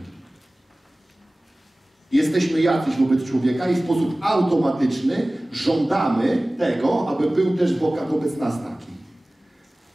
Jesteśmy jacyś wobec człowieka i w sposób automatyczny żądamy tego, aby był też Boga wobec nas taki.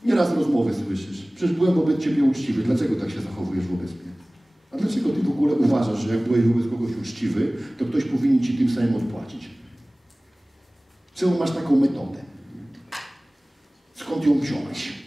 Nieraz rozmowy słyszysz. Przecież byłem wobec Ciebie uczciwy. Dlaczego tak się zachowujesz wobec mnie? A dlaczego ty w ogóle uważasz, że jak byłeś wobec kogoś uczciwy, to ktoś powinien ci tym samym odpłacić? Czemu masz taką metodę? Skąd ją wziąłeś?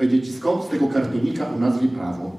Powiedzieć ci skąd? Z tego kartonika o nazwie prawo.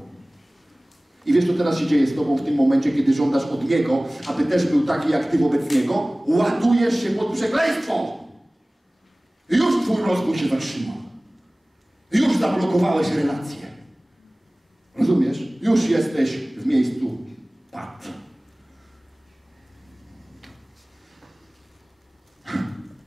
I wiesz, co teraz się dzieje z tobą w tym momencie, kiedy żądasz od niego, aby też był taki jak ty wobec niego? Ładujesz się pod przekleństwo! Już twój rozwój się zatrzymał. Już zablokowałeś relacje. Rozumiesz? Już jesteś w miejscu pad.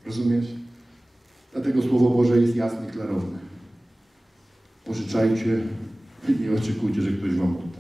Rozumiesz? Dlatego Słowo Boże jest jasne i klarowne. Pożyczajcie i nie oczekujcie, że ktoś wam odda.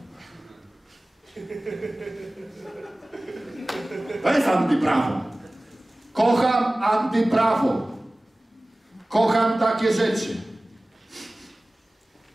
To jest antyprawo. Kocham antyprawo. Kocham takie rzeczy.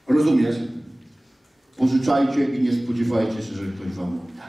Rozumiesz? Pożyczajcie i nie spodziewajcie się, że ktoś wam odda.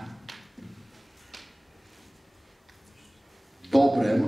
Dobrem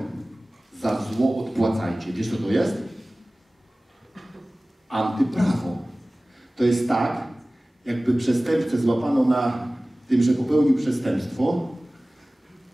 za zło odpłacajcie. Wiesz co to jest? Antyprawo. To jest tak, jakby przestępcę złapano na tym, że popełnił przestępstwo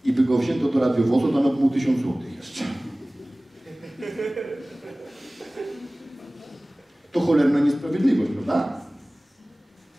i by go wzięto do radiowozu, dano mu tysiąc złotych jeszcze. To cholerna niesprawiedliwość, prawda?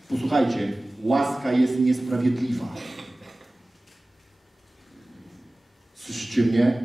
Posłuchajcie, łaska jest niesprawiedliwa. Słyszycie mnie?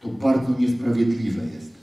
To bardzo niesprawiedliwe jest.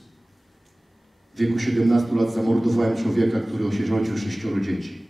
W wieku 17 lat zamordowałem człowieka, który osierodził sześcioro dzieci.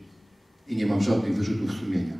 I nie mam żadnych wyrzutów sumienia.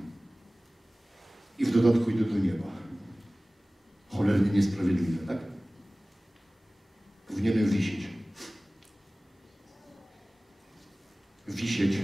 I w dodatku idę do nieba. Cholernie niesprawiedliwe, tak? Powinienem wisieć. Wisieć.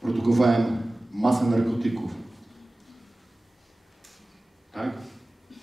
Produkowałem masę narkotyków. Tak?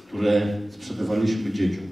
Które sprzedawaliśmy dzieciom.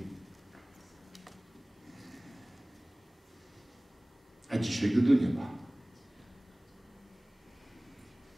A dzisiaj idę do nieba.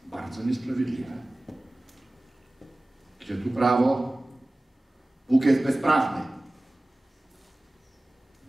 Bardzo niesprawiedliwe. Gdzie tu prawo? Bóg jest bezprawny.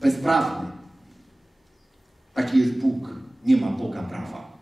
bezprawny. Taki jest Bóg. Nie ma Boga prawa.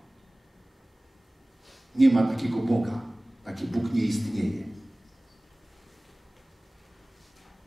Nie ma takiego Boga. Taki Bóg nie istnieje.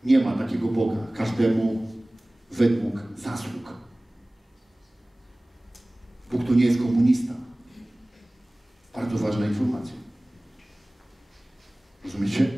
Nie ma takiego Boga. Każdemu według zasług. Bóg to nie jest komunista. Bardzo ważna informacja. Rozumiecie?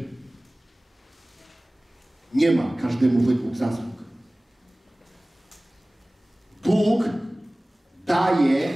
Nie ma każdemu według zasług. Bóg daje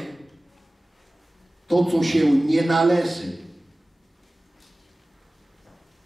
to, co się nie należy.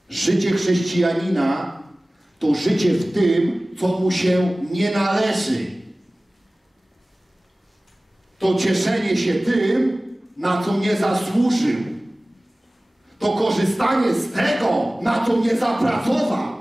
Życie chrześcijanina to życie w tym, co mu się nie należy. To cieszenie się tym, na co nie zasłużył. To korzystanie z tego, na co nie zapracował.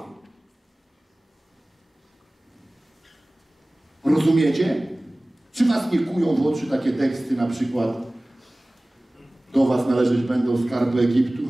Rozumiecie? Czy was nie kują w oczy takie teksty, na przykład do was należeć będą skarby Egiptu?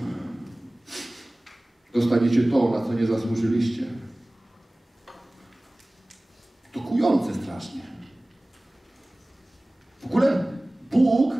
Dostaniecie to, na co nie zasłużyliście. To kujące strasznie. W ogóle Bóg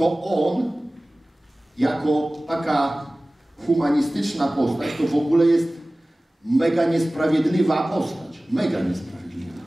to On jako taka humanistyczna postać to w ogóle jest mega niesprawiedliwa postać. Mega niesprawiedliwa.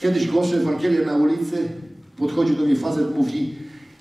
Kiedyś głoszę Ewangelię na ulicy, podchodzi do mnie facet, mówi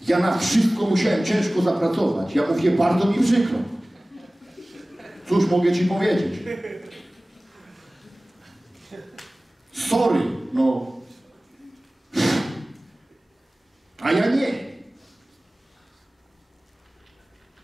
ja na wszystko musiałem ciężko zapracować. Ja mówię, bardzo mi przykro. Cóż mogę ci powiedzieć? Sorry, no. A ja nie.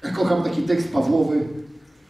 Ja kocham taki tekst Pawłowy,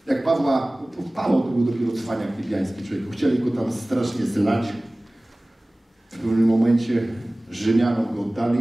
jak Pawła, Paweł to był dopiero cwaniak niebiański człowiek, chcieli go tam strasznie zlać. W pewnym momencie Rzymianom go oddali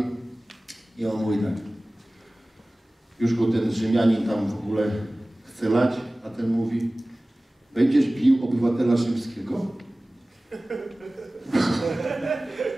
i on mówi tak, już go ten Rzymianin tam w ogóle chce lać, a ten mówi, będziesz bił obywatela rzymskiego?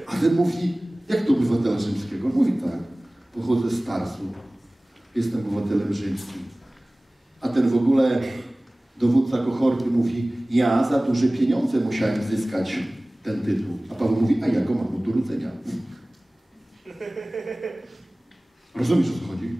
A ten mówi, jak to obywatela rzymskiego? Mówi tak, pochodzę z Tarsu, jestem obywatelem rzymskim. A ten w ogóle dowódca kohorty mówi, ja za duże pieniądze musiałem zyskać ten tytuł. A Paweł mówi, a ja go mam od urodzenia. Rozumiesz o co chodzi?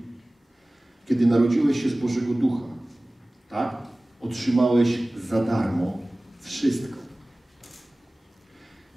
Kiedy narodziłeś się z Bożego Ducha, tak? Otrzymałeś za darmo wszystko.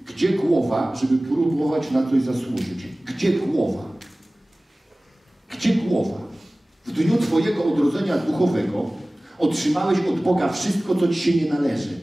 Gdzie głowa, żeby próbować na coś zasłużyć? Gdzie głowa? Gdzie głowa? W dniu Twojego odrodzenia duchowego otrzymałeś od Boga wszystko, co Ci się nie należy.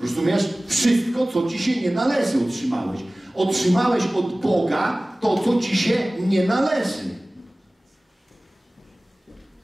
Rozumiesz? Wszystko, co Ci się nie należy, otrzymałeś. Otrzymałeś od Boga to, co Ci się nie należy.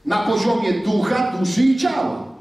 Na poziomie ducha, duszy i ciała.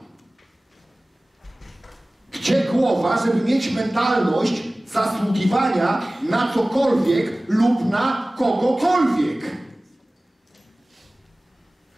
Gdzie głowa, żeby mieć mentalność zasługiwania na cokolwiek lub na kogokolwiek?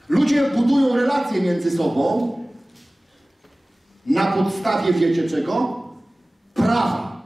Ludzie budują relacje między sobą na podstawie, wiecie czego? Prawa.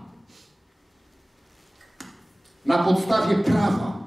Na podstawie prawa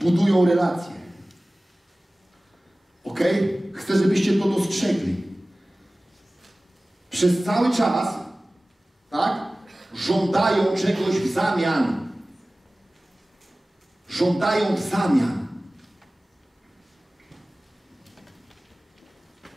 budują relacje. Ok? Chcę, żebyście to dostrzegli. Przez cały czas, tak? Żądają czegoś w zamian. Żądają w zamian.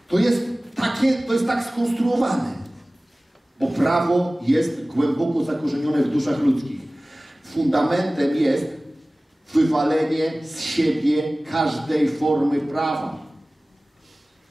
To jest takie, to jest tak skonstruowane. Bo prawo jest głęboko zakorzenione w duszach ludzkich. Fundamentem jest wywalenie z siebie każdej formy prawa.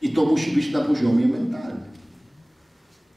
I to musi być na poziomie mentalnym.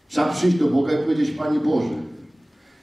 Trzeba przyjść do Boga i powiedzieć, Panie Boże,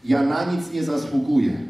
ja na nic nie zasługuję.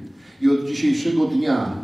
I od dzisiejszego dnia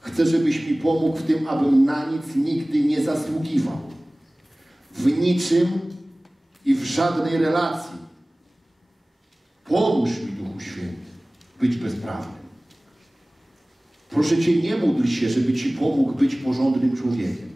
chcę, żebyś mi pomógł w tym, abym na nic nigdy nie zasługiwał. W niczym i w żadnej relacji. Pomóż mi, Duchu Święty, być bezprawnym. Proszę Cię, nie módl się, żeby Ci pomógł być porządnym człowiekiem.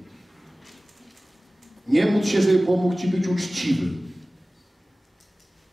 Nie módl się, żeby pomógł Ci być uczciwym.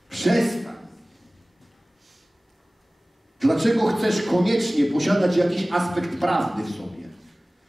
Przestań. Dlaczego chcesz koniecznie posiadać jakiś aspekt prawdy w sobie?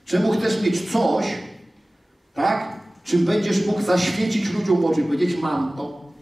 Czemu chcesz mieć coś, tak? czym będziesz mógł zaświecić ludziom oczy powiedzieć, mam to.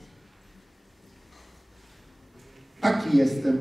Taki jestem.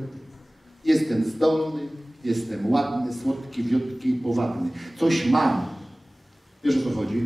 Jestem zdolny, jestem ładny, słodki, wiotki i powabny. Coś mam. Wiesz o co chodzi?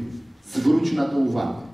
Zwróć na to uwagę.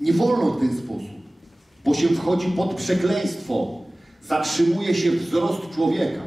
Nie wolno w ten sposób, bo się wchodzi pod przekleństwo. Zatrzymuje się wzrost człowieka.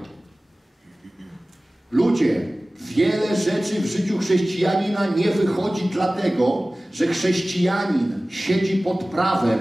Ludzie, wiele rzeczy w życiu chrześcijanina nie wychodzi dlatego, że chrześcijanin siedzi pod prawem,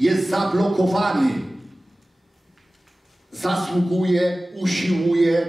jest zablokowany, zasługuje, usiłuje,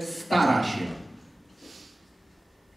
stara się.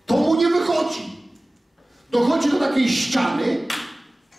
To mu nie wychodzi. Dochodzi do takiej ściany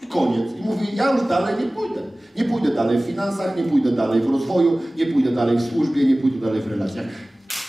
i koniec. I mówi, ja już dalej nie pójdę. Nie pójdę dalej w finansach, nie pójdę dalej w rozwoju, nie pójdę dalej w służbie, nie pójdę dalej w relacjach.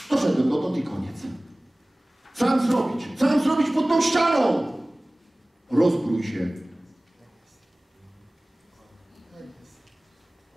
Doszedłem dotąd i koniec. Co mam zrobić? Co mam zrobić pod tą ścianą? Rozbrój się.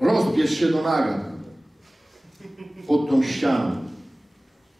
Rozbierz się do naga. Pod tą ścianą.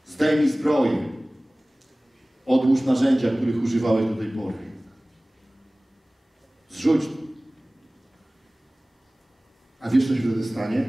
Zdejmij zbroję. Odłóż narzędzia, których używałeś do tej pory. Zrzuć to. A wiesz, co się wtedy stanie?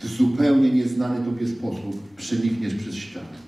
W zupełnie nieznany Tobie sposób przenikniesz przez ścianę.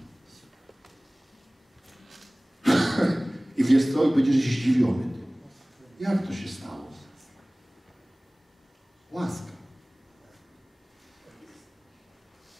I wiesz co? I będziesz zdziwiony. Jak to się stało? Łaska.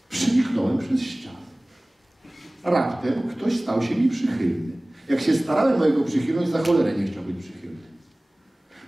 Przeniknąłem przez ścianę. Raptem ktoś stał się mi przychylny. Jak się starałem o jego przychylność, za cholerę nie chciał być przychylny.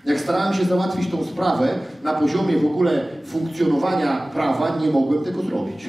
Jak starałem się załatwić tą sprawę na poziomie w ogóle funkcjonowania prawa, nie mogłem tego zrobić.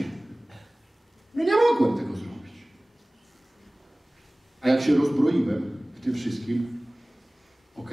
No nie mogłem tego zrobić. A jak się rozbroiłem w tym wszystkim, ok,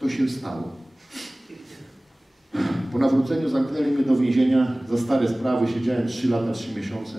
to się stało. Po nawróceniu zamknęli mnie do więzienia za stare sprawy, siedziałem 3 lata, 3 miesiące.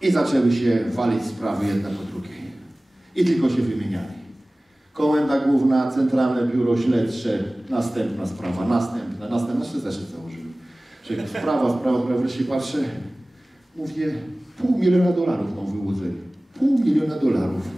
I zaczęły się walić sprawy jedna po drugiej. I tylko się wymieniali. Komenda Główna, Centralne Biuro Śledcze, następna sprawa, następna, następna, jeszcze zeszyt założyłem. Czyli sprawa, sprawa, sprawa, wreszcie patrzę, mówię, pół miliona dolarów mam wyłudzenie. Pół miliona dolarów.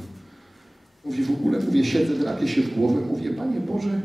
Mówię, w ogóle, mówię, siedzę, drapię się w głowę, mówię, Panie Boże,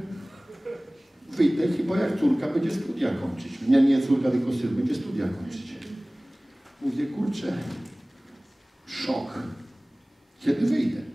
wyjdę chyba jak córka będzie studia kończyć. Nie, nie córka, tylko syn będzie studia kończyć. Mówię, kurczę, szok. Kiedy wyjdę?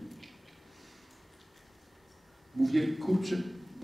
Mówię, kurczę,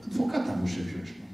adwokata muszę wziąć. No.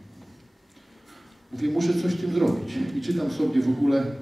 Mówię, muszę coś z tym zrobić. I czytam sobie w ogóle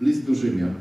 list do Rzymian.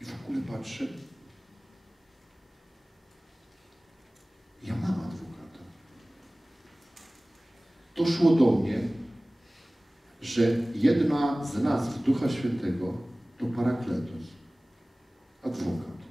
I w ogóle patrzę. Ja mam adwokata. Doszło do mnie, że jedna z nazw Ducha Świętego to Parakletos, adwokat.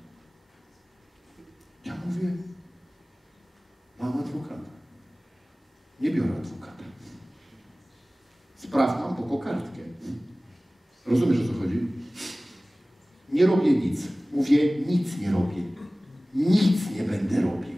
Ja mówię, mam adwokata. Nie biorę adwokata. Spraw mam po kokardkę. Rozumiesz o co chodzi? Nie robię nic. Mówię, nic nie robię. Nic nie będę robił.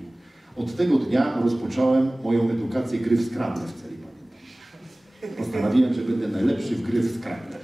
Od tego dnia rozpocząłem moją edukację gry w Scrabble w celi pamiętam. Postanowiłem, że będę najlepszy w gry w Scrabble.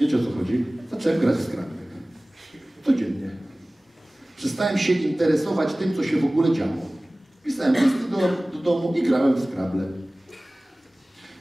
Wiecie o co chodzi? Zacząłem grać w Scrabble. Przestałem się interesować tym, co się w ogóle działo. Pisałem listy do, do domu i grałem w Scrabble.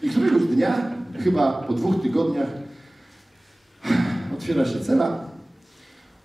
I któregoś dnia, chyba po dwóch tygodniach, otwiera się cela.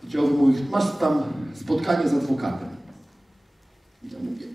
Oddziałowy mówi, masz tam spotkanie z adwokatem. I ja mówię,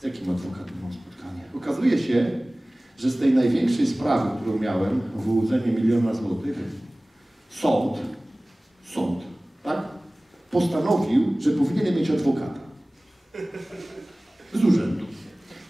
z jakim adwokatem mam spotkanie? Okazuje się, że z tej największej sprawy, którą miałem, wyłudzenie miliona złotych, sąd, sąd, tak, postanowił, że powinien mieć adwokata. Z urzędu.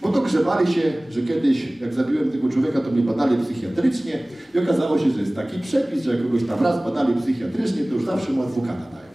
Bo to grzebali się, że kiedyś, jak zabiłem tego człowieka, to mnie badali psychiatrycznie i okazało się, że jest taki przepis, że jak kogoś tam raz badali psychiatrycznie, to już zawsze mu adwokata dają.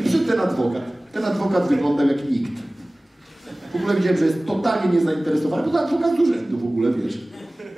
I przyszedł ten adwokat. Ten adwokat wyglądał jak nikt. W ogóle widziałem, że jest totalnie niezainteresowany, bo to adwokat z urzędu w ogóle, wiesz.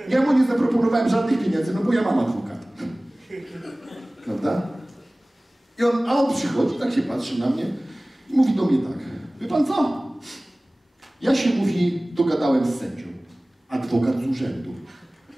Ja mu nie zaproponowałem żadnych pieniędzy, no bo ja mam adwokata. Prawda? I on, a on przychodzi, tak się patrzy na mnie i mówi do mnie tak. Wie pan co? Ja się, mówi, dogadałem z sędzią. Adwokat z urzędu.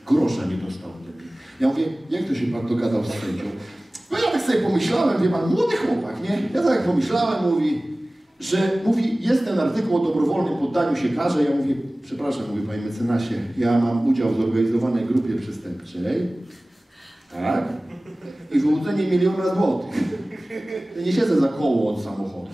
Grosza nie dostał mnie. Ja mówię, jak to się pan dogadał z sędzią? No ja tak sobie pomyślałem, wie pan, młody chłopak, nie? Ja tak pomyślałem, mówi, że mówi, jest ten artykuł o dobrowolnym poddaniu się karze. Ja mówię, przepraszam, mówię panie mecenasie, ja mam udział w zorganizowanej grupie przestępczej, tak? I wyłudzenie miliona złotych. Ja nie siedzę za koło od samochodu.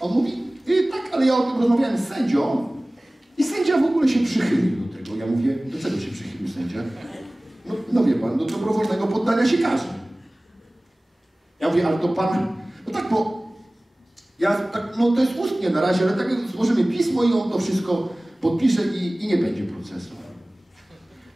On mówi, y, tak, ale ja o tym rozmawiałem z sędzią i sędzia w ogóle się przychylił do tego. Ja mówię, do czego się przychylił sędzia? No, no wie pan, do dobrowolnego poddania się karze. Ja mówię, ale to pan, no tak, bo ja tak, no to jest ustnie na razie, ale tak złożymy pismo i on to wszystko podpisze i, i nie będzie procesu.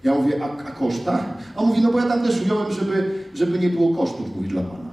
Ja mówię, a, a koszta? A on mówi, no bo ja tam też ująłem, żeby, żeby nie było kosztów, mówi dla pana.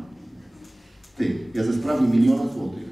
Ty, ja ze sprawy miliona złotych,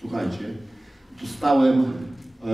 słuchajcie, dostałem e,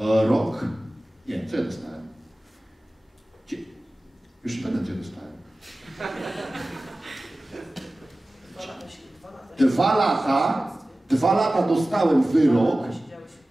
e, rok, nie, co ja dostałem? Już nie pamiętam, co ja dostałem. Dwa lata, dwa lata dostałem wyrok,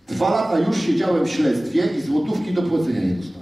dwa lata już siedziałem w śledztwie i złotówki do płacenia nie dostałem.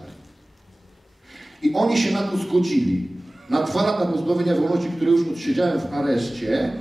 I oni się na to zgodzili. Na dwa lata pozbawienia wolności, które już odsiedziałem w areszcie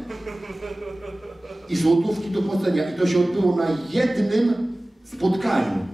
i złotówki do płacenia. I to się odbyło na jednym spotkaniu.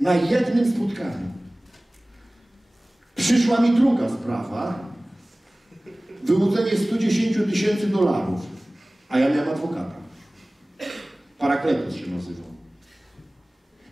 Na jednym spotkaniu. Przyszła mi druga sprawa. Wyłudzenie 110 tysięcy dolarów. A ja miałem adwokata. Parakletos się nazywał.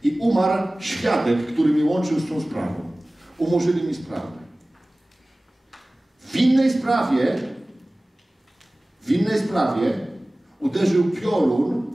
I umarł świadek, który mnie łączył z tą sprawą. Umorzyli mi sprawę. W innej sprawie, w innej sprawie uderzył piorun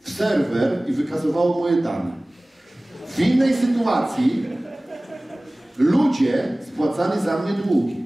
w serwer i wykazywało moje dane. W innej sytuacji ludzie spłacali za mnie długi.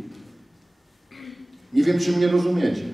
Nie wiem, czy mnie rozumiecie.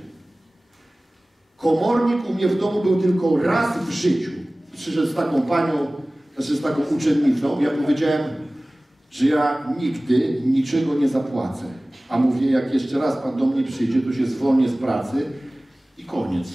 Komornik u mnie w domu był tylko raz w życiu. Przyszedł z taką panią, znaczy z taką uczennicą. Ja powiedziałem, że ja nigdy niczego nie zapłacę. A mówię, jak jeszcze raz pan do mnie przyjdzie, to się zwolnię z pracy i koniec.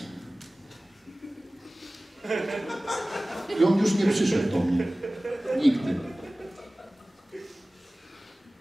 I on już nie przyszedł do mnie. Nigdy.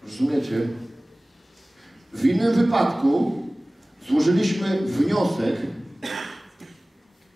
Rozumiecie? W innym wypadku złożyliśmy wniosek,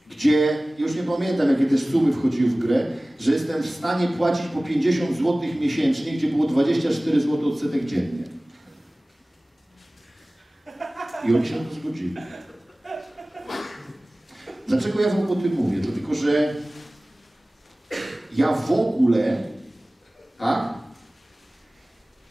gdzie już nie pamiętam, jakie też sumy wchodziły w grę, że jestem w stanie płacić po 50 zł miesięcznie, gdzie było 24 zł odsetek dziennie. I oni się na to zgodzili. Dlaczego ja wam o tym mówię? Dlatego, że ja w ogóle, tak,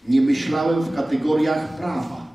nie myślałem w kategoriach prawa.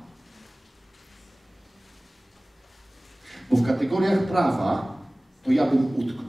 Bo w kategoriach prawa to ja bym utknął.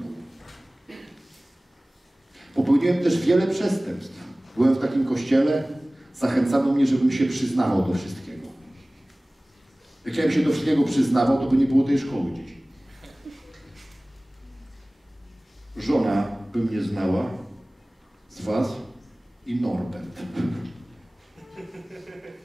Popełniłem też wiele przestępstw. Byłem w takim kościele, zachęcano mnie, żebym się przyznawał do wszystkiego. Jak ja bym się do wszystkiego przyznawał, to by nie było tej szkoły dzieci. Żona by mnie znała z was i Norbert.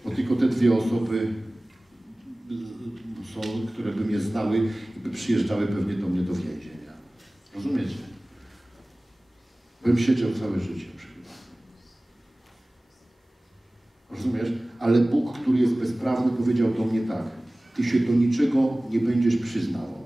Bo tylko te dwie osoby są, które by mnie znały i by przyjeżdżały pewnie do mnie do więzienia. Rozumiecie? Bym siedział całe życie chyba. Rozumiesz? Ale Bóg, który jest bezprawny, powiedział do mnie tak. Ty się do niczego nie będziesz przyznawał.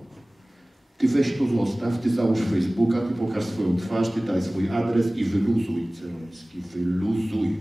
Ty weź to zostaw, ty załóż Facebooka, ty pokaż swoją twarz, ty daj swój adres i wyluzuj, Celoński, wyluzuj.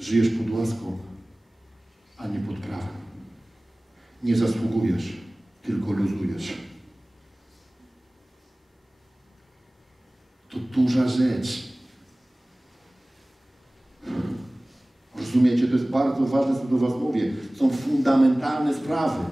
Żyjesz pod łaską, a nie pod prawem. Nie zasługujesz, tylko luzujesz. To duża rzecz. Rozumiecie? To jest bardzo ważne, co do Was mówię. Są fundamentalne sprawy.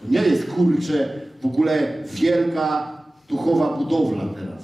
To nie jest kurcze w ogóle wielka duchowa budowla teraz.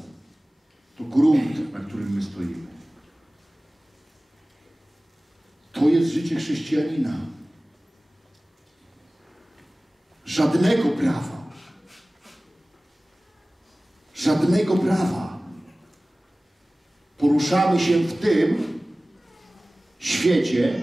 To grunt, na którym my stoimy. To jest życie chrześcijanina. Żadnego prawa. Żadnego prawa. Poruszamy się w tym świecie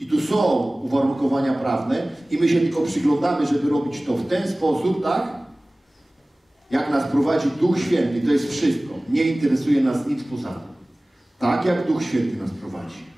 i tu są uwarunkowania prawne i my się tylko przyglądamy, żeby robić to w ten sposób, tak? Jak nas prowadzi Duch Święty, to jest wszystko. Nie interesuje nas nic poza tym. Tak jak Duch Święty nas prowadzi.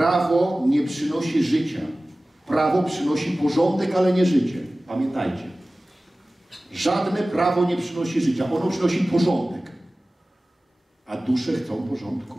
Prawo nie przynosi życia. Prawo przynosi porządek, ale nie życie. Pamiętajcie. Żadne prawo nie przynosi życia. Ono przynosi porządek. A dusze chcą porządku.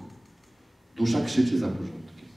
Dusza krzyczy za porządkiem.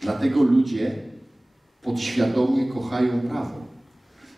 Dlatego ludzie podświadomie kochają prawo.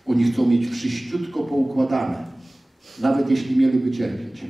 Oni chcą mieć wszyściutko poukładane, nawet jeśli mieliby cierpieć.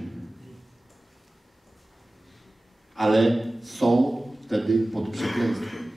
Ale są wtedy pod przekleństwem.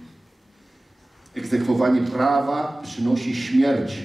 Egzekwowanie prawa przynosi śmierć,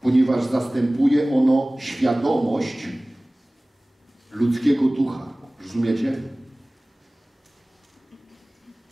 ponieważ zastępuje ono świadomość ludzkiego ducha. Rozumiecie?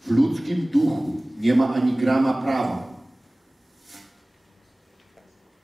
W ludzkim duchu nie ma ani grama prawa.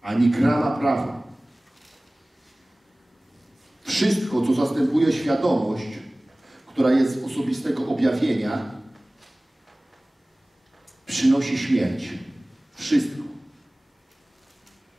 Ani grama prawa. Wszystko, co zastępuje świadomość, która jest z osobistego objawienia, przynosi śmierć. Wszystko.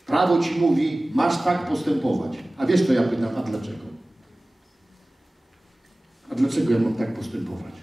Prawo ci mówi, masz tak postępować. A wiesz, co ja pytam, a dlaczego? A dlaczego ja mam tak postępować?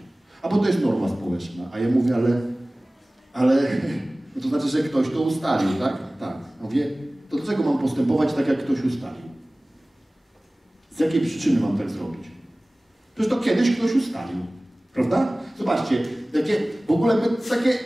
A bo to jest norma społeczna. A ja mówię, ale, ale no to znaczy, że ktoś to ustalił, tak? Tak. Mówię, to dlaczego mam postępować tak, jak ktoś ustalił? Z jakiej przyczyny mam tak zrobić? Przecież to kiedyś ktoś ustalił. Prawda? Zobaczcie, takie, w ogóle my takie,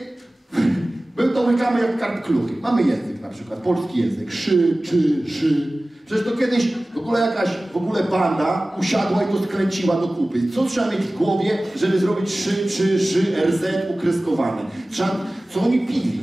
my to łykamy jak kartkluchy. Mamy język na przykład, polski język, szy, czy, szy. Przecież to kiedyś w ogóle jakaś w ogóle banda usiadła i to skręciła do kupy. Co trzeba mieć w głowie, żeby zrobić szy, czy, szy, rz ukreskowane? Trzeba, co oni pili?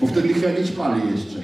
Bo wtedy chyba nie ćpali jeszcze.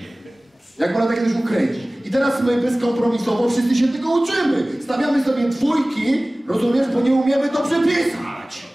Jak można takie coś ukręcić? I teraz my bezkompromisowo wszyscy się tego uczymy. Stawiamy sobie dwójki, rozumiesz, bo nie umiemy dobrze pisać.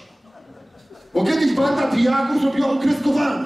Bo kiedyś banda pijaków zrobiła ukreskowane.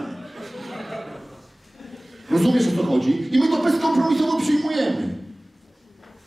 Rozumiesz o co chodzi? I my to bezkompromisowo przyjmujemy.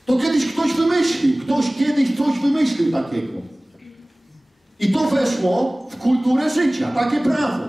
To kiedyś ktoś wymyślił. Ktoś kiedyś coś wymyślił takiego. I to weszło w kulturę życia. Takie prawo.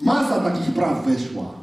Masa takich praw weszła.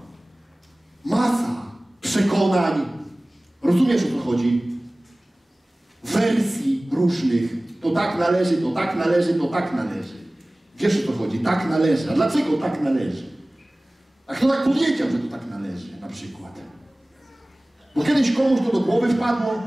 Masa przekonań. Rozumiesz o co chodzi? Wersji różnych. To tak należy, to tak należy, to tak należy. Wiesz o co chodzi? Tak należy. A dlaczego tak należy? A kto tak powiedział, że to tak należy na przykład? Bo kiedyś komuś to do głowy wpadło.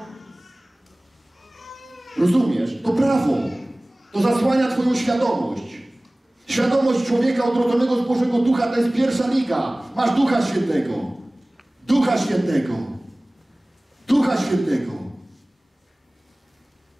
Rozumiesz? To prawo. To zasłania Twoją świadomość. Świadomość człowieka odrodzonego z Bożego Ducha to jest pierwsza liga. Masz Ducha Świętego. Ducha Świętego. Ducha Świętego.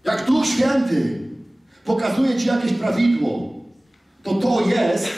Jak Duch Święty pokazuje Ci jakieś prawidło, to to jest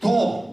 to.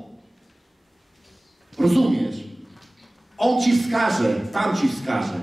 Rozumiesz? On Ci wskaże, tam Ci wskaże.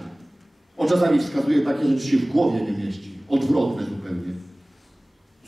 On czasami wskazuje takie rzeczy się w głowie nie mieści. Odwrotne zupełnie.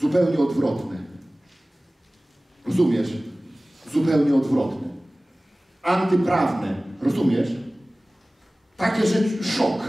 Zupełnie odwrotne. Rozumiesz? Zupełnie odwrotne. Antyprawne. Rozumiesz? Takie rzeczy, szok.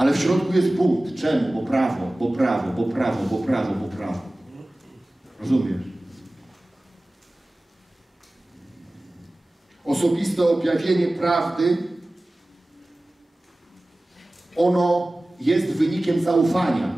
Ale w środku jest bunt. Czemu? Bo prawo, bo prawo, bo prawo, bo prawo, bo prawo. Rozumiesz? Osobiste objawienie prawdy, ono jest wynikiem zaufania.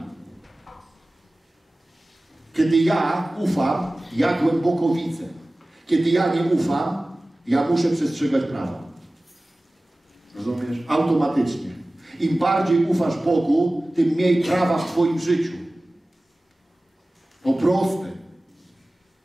Kiedy ja ufam, ja głęboko widzę. Kiedy ja nie ufam, ja muszę przestrzegać prawa. Rozumiesz? Automatycznie. Im bardziej ufasz Bogu, tym mniej prawa w Twoim życiu. To proste.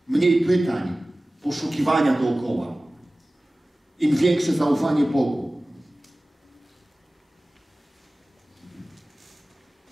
Mniej pytań, poszukiwania dookoła. Im większe zaufanie Bogu.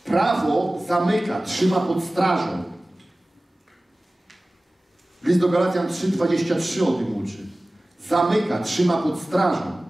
Prawo zamyka, trzyma pod strażą. List do Galacjan 3,23 o tym uczy. Zamyka, trzyma pod strażą.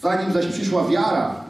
Zanim zaś przyszła wiara,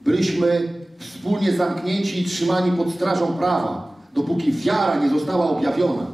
byliśmy wspólnie zamknięci i trzymani pod strażą prawa, dopóki wiara nie została objawiona.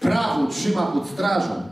Prawo trzyma pod strażą.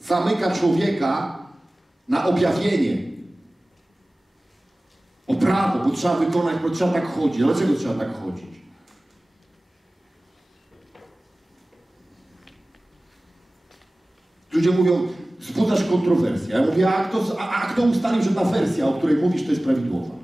Zamyka człowieka na objawienie. prawo, bo trzeba wykonać, bo trzeba tak chodzić. Dlaczego trzeba tak chodzić? Ludzie mówią, wzbudzasz kontrowersję. Ja mówię, a kto, a, a kto ustalił, że ta wersja, o której mówisz, to jest prawidłowa?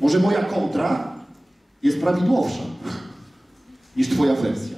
Może moja kontra jest prawidłowsza niż twoja wersja.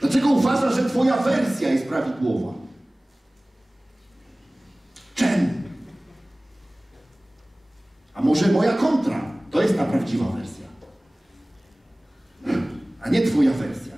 Dlaczego uważasz, że twoja wersja jest prawidłowa? Czemu? A może moja kontra to jest ta prawdziwa wersja? A nie twoja wersja.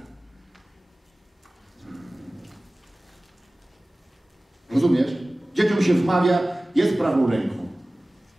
Rozumiesz? Dzieciom się wmawia, jest prawą ręką.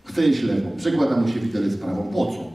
Chce jeść lewą. Przekłada mu się widelec prawą. Po co?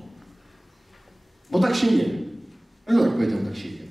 Bo tak się je. No tak powiedział, tak się je.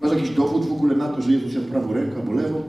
Masz jakiś dowód w ogóle na to, że Jezus jest prawą ręką albo lewą?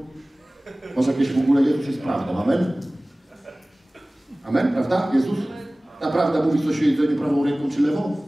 Masz jakieś w ogóle Jezus jest prawdą. Amen? Amen? Prawda? Jezus? Ta prawda mówi coś o jedzeniu prawą ręką czy lewą?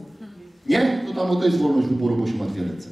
Nie? To tam to jest wolność wyboru, bo się ma dwie ręce.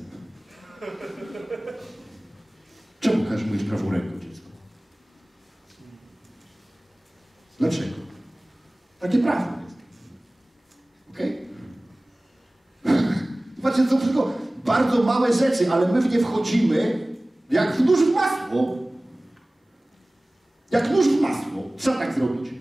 Czemu każesz mówić prawą ręką dziecko? Dlaczego? Takie prawo jest. Okej? Zobaczcie, są tylko bardzo małe rzeczy, ale my w nie wchodzimy jak w nóż w masło. Jak nóż w masło. Trzeba tak zrobić.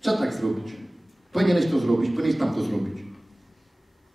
Trzeba tak zrobić. Powinieneś to zrobić, powinieneś tam to zrobić.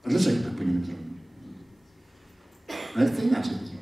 A dlaczego tak powinienem zrobić? Ale chcę inaczej to zrobić.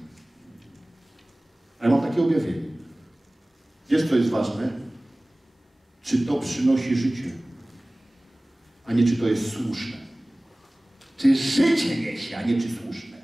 Ale mam takie objawienie. Wiesz, co jest ważne? Czy to przynosi życie, a nie czy to jest słuszne. Czy życie niesie, a nie czy słuszne.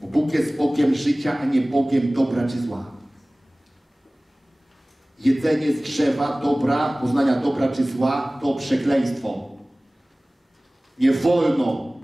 Bo Bóg jest Bogiem życia, a nie Bogiem dobra czy zła. Jedzenie z drzewa dobra, poznania dobra czy zła, to przekleństwo. Nie wolno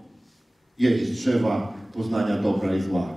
jeść drzewa poznania dobra i zła.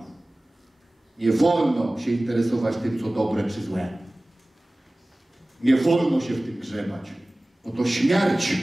Nie wolno się interesować tym, co dobre czy złe. Nie wolno się w tym grzebać. Bo to śmierć.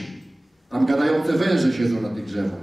Tam gadające węże siedzą na tych drzewach.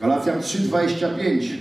Galacjan 3,25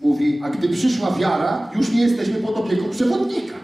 mówi, a gdy przyszła wiara, już nie jesteśmy pod opieką przewodnika.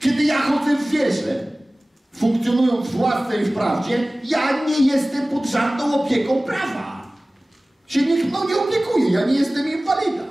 Kiedy ja chodzę w wierze, funkcjonując w łasce i w prawdzie, ja nie jestem pod żadną opieką prawa. Się nikt mną nie opiekuje, ja nie jestem inwalida.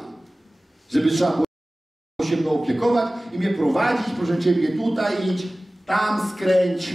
Żeby trzeba było się mną opiekować i mnie prowadzić, proszę Ciebie, tutaj idź, tam skręć.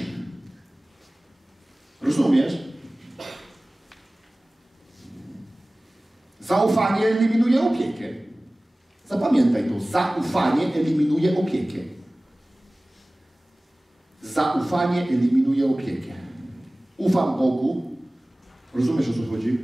Rozumiesz? Zaufanie eliminuje opiekę. Zapamiętaj to. Zaufanie eliminuje opiekę. Zaufanie eliminuje opiekę. Ufam Bogu. Rozumiesz o co chodzi?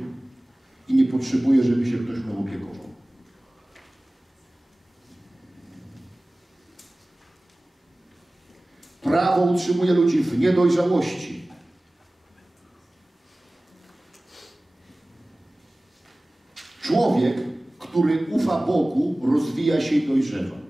I nie potrzebuję, żeby się ktoś mną opiekował. Prawo utrzymuje ludzi w niedojrzałości. Człowiek, który ufa Bogu, rozwija się i dojrzewa.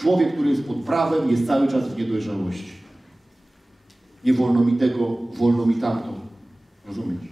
Człowiek, który jest pod prawem, jest cały czas w niedojrzałości. Nie wolno mi tego, wolno mi tamto. Rozumiesz?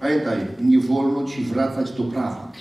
Pamiętaj, nie wolno ci wracać do prawa.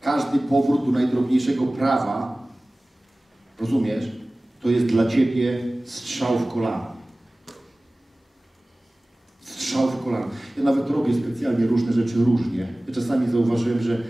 Każdy powrót do najdrobniejszego prawa, rozumiesz, to jest dla ciebie strzał w kolano. Strzał w kolano. Ja nawet robię specjalnie różne rzeczy różnie. Ja czasami zauważyłem, że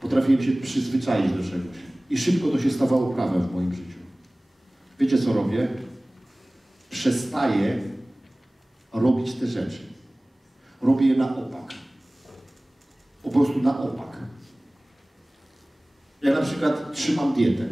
potrafiłem się przyzwyczaić do czegoś. I szybko to się stawało prawem w moim życiu. Wiecie co robię? Przestaję robić te rzeczy. Robię je na opak. Po prostu na opak. Ja na przykład trzymam dietę.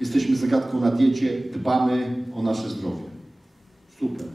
Jesteśmy zagadką na diecie, dbamy o nasze zdrowie. Super.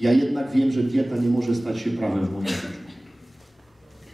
Ja jednak wiem, że dieta nie może stać się prawem w moim życiu.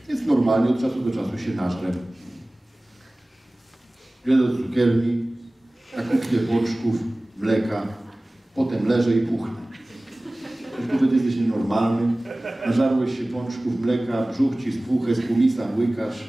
Jest normalnie, od czasu do czasu się nażrę. Idę do cukierni, nakupię pączków, mleka, potem leżę i puchnę. Powie, ty jesteś nienormalny, nażarłeś się pączków, mleka, brzuch ci spuchę, spumisa, łykasz,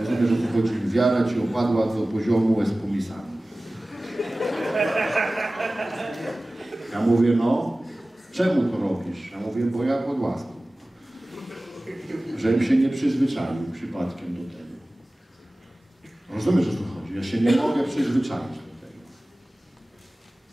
Rozumiesz, że tu chodzi. Wiara ci opadła do poziomu espumisami. Ja mówię, no, czemu to robisz? Ja mówię, bo ja pod łaską. Żebym się nie przyzwyczaił przypadkiem do tego. Rozumiesz, o co chodzi? Ja się nie mogę przyzwyczaić do tego.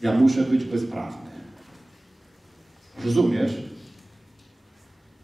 Ja muszę być bezprawny. Rozumiesz?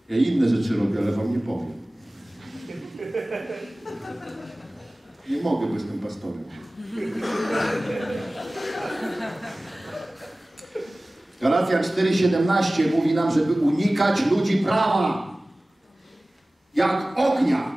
Ja inne rzeczy robię, ale wam nie powiem. Nie mogę, bo jestem pastorem. Galacjan 4,17 mówi nam, żeby unikać ludzi prawa. Jak ognia.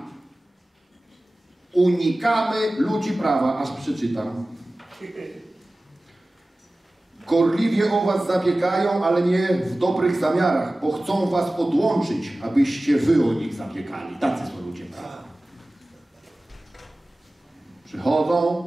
Unikamy ludzi prawa, aż przeczytam. Gorliwie o was zabiegają, ale nie w dobrych zamiarach, bo chcą was odłączyć, abyście wy o nich zabiegali. Tacy są ludzie prawa. Przychodzą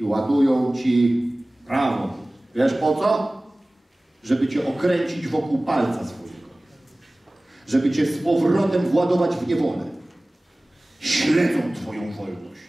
i ładują ci prawo. Wiesz po co? Żeby cię okręcić wokół palca swojego. Żeby cię z powrotem władować w niewolę. Śledzą twoją wolność.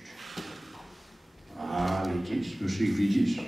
A widzisz? Już ich widzisz?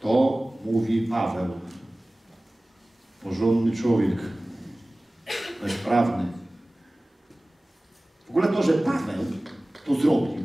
To mówi Paweł. Porządny człowiek. Bezprawny. W ogóle to, że Paweł to zrobił,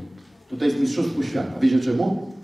to to jest mistrzostwo świata. Wiecie czemu?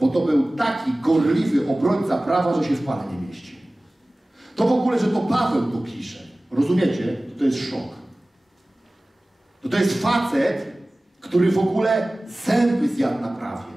Bo to był taki gorliwy obrońca prawa, że się w pale nie mieści. To w ogóle, że to Paweł to pisze. Rozumiecie? To, to jest szok. To to jest facet, który w ogóle zęby zjadł na prawie.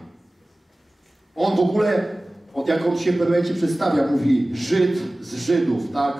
On w ogóle, od jak on się w pewnym przedstawia, mówi Żyd z Żydów, tak?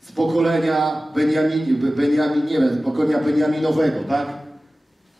Z pokolenia Beniamin, Beniamin, nie wiem, z pokolenia Beniaminowego, tak?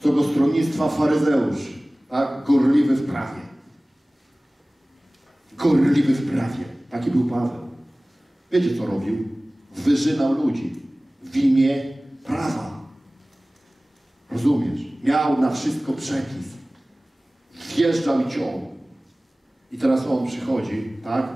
Do stronnictwa faryzeusz, tak? Gorliwy w prawie. Gorliwy w prawie. Taki był Paweł. Wiecie, co robił? Wyżynał ludzi w imię prawa. Rozumiesz? Miał na wszystko przepis. Wjeżdżał i ciął. I teraz on przychodzi, tak?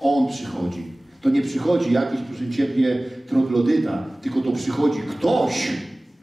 On przychodzi. To nie przychodzi jakiś, proszę Ciebie, troglodyta, tylko to przychodzi ktoś,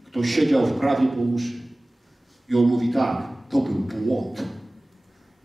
kto siedział w prawie po uszy. I on mówi tak, to był błąd.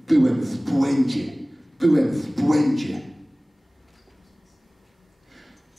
Byłem w błędzie. Byłem w błędzie.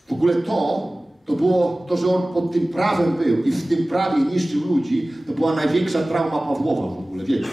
W ogóle to, to było to, że on pod tym prawem był i w tym prawie niszczył ludzi, to była największa trauma Pawłowa w ogóle, wiecie.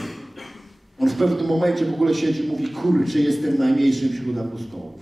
On w pewnym momencie w ogóle siedzi i mówi, kurczę, jestem najmniejszym wśród apostołów.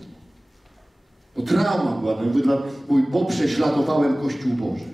To trauma była, no, mówi, bo prześladowałem Kościół Boży.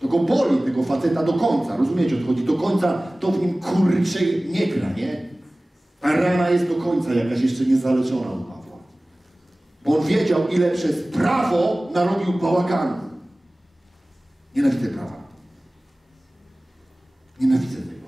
To go boli tego faceta do końca, rozumiecie, odchodzi do końca, to w nim kurczę nie gra, nie? Ta rana jest do końca jakaś jeszcze niezaleczona u Pawła. Bo on wiedział, ile przez prawo narobił bałaganu. Nienawidzę prawa. Nienawidzę tego.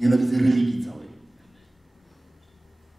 Nienawidzę religii całej.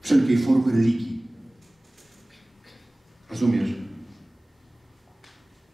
Wszelkiej formy religii. Rozumiesz?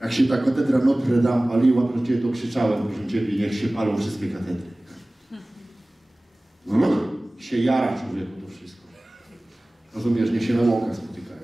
Jak się ta katedra Notre Dame paliła, to cię to krzyczałem, proszę Ciebie, niech się palą wszystkie katedry. No, się jara człowieku to wszystko. Rozumiesz, niech się na łąkach spotykają.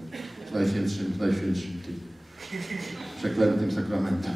Z najświętszym, z najświętszym tym przeklętym sakramentem.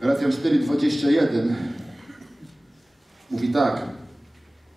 Galacjan 4,21 mówi tak.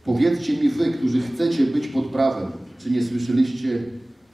Powiedzcie mi wy, którzy chcecie być pod prawem, czy nie słyszeliście,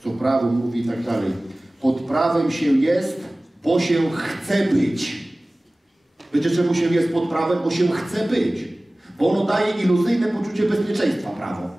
co prawo mówi i tak dalej. Pod prawem się jest, bo się chce być. Wiecie, czemu się jest pod prawem? Bo się chce być. Bo ono daje iluzyjne poczucie bezpieczeństwa, prawo.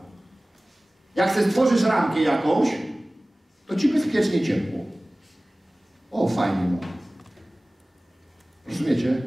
Jak sobie stworzysz ramkę jakąś, to ci bezpiecznie ciepło. O, fajnie no. Rozumiecie?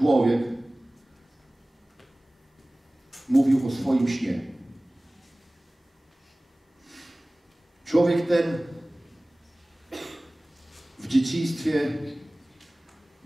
Człowiek mówił o swoim śnie. Człowiek ten w dzieciństwie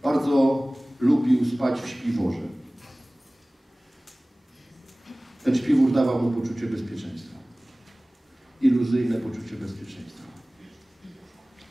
bardzo lubił spać w śpiworze. Ten śpiwór dawał mu poczucie bezpieczeństwa. Iluzyjne poczucie bezpieczeństwa.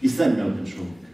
I sen miał ten człowiek.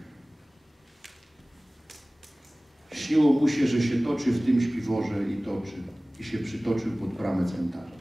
Śniło mu się, że się toczy w tym śpiworze i toczy. I się przytoczył pod bramę cmentarza.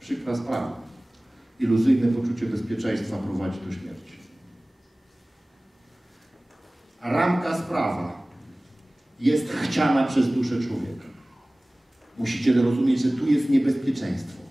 Przykra sprawa. Iluzyjne poczucie bezpieczeństwa prowadzi do śmierci. Ramka sprawa jest chciana przez duszę człowieka. Musicie rozumieć, że tu jest niebezpieczeństwo.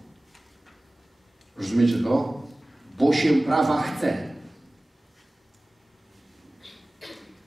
Rozumiecie to? Bo się prawa chce.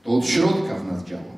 To od środka w nas działa.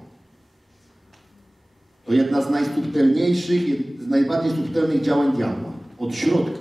To jedna z najsubtelniejszych, z najbardziej subtelnych działań diabła. Od środka.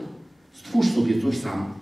Stwórz sobie coś sam.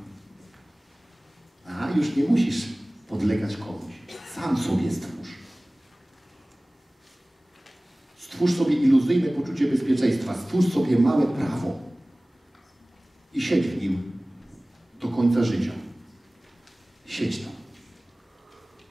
A już nie musisz podlegać komuś. Sam sobie stwórz. Stwórz sobie iluzyjne poczucie bezpieczeństwa. Stwórz sobie małe prawo. I siedź w nim do końca życia. Siedź tam.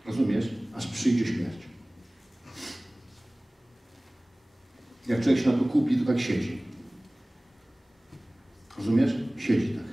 Rozumiesz? Aż przyjdzie śmierć. Jak człowiek się na to kupi, to tak siedzi. Rozumiesz? Siedzi tak.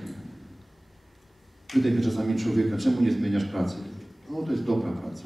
Pytaj mnie czasami człowieka, czemu nie zmieniasz pracy? No to jest dobra praca.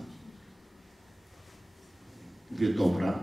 Mówię, dobra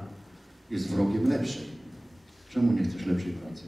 jest wrogiem lepszej. Czemu nie chcesz lepszej pracy?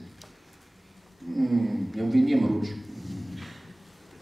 Hmm, ja mówię, nie mrucz.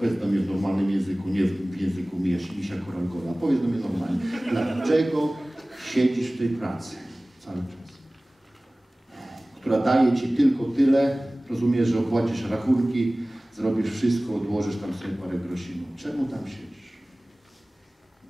Powiedz do mnie w normalnym języku, nie w, języku misia koralgola. Powiedz do mnie normalnie. Dlaczego siedzisz w tej pracy cały czas? Która daje ci tylko tyle, rozumiesz, że opłacisz rachunki, zrobisz wszystko, odłożysz tam sobie parę grosinów. Czemu tam siedzisz?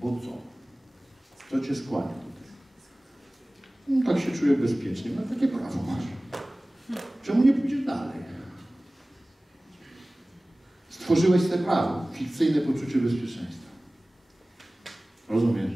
Bo co? Co cię skłania tutaj? No, tak się czuję bezpiecznie. No takie prawo masz. Czemu nie pójdziesz dalej? Stworzyłeś sobie prawo, fikcyjne poczucie bezpieczeństwa. Rozumiesz?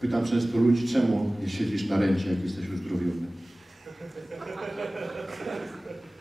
Pytam często ludzi, czemu nie siedzisz na rencie, jak jesteś uzdrowiony?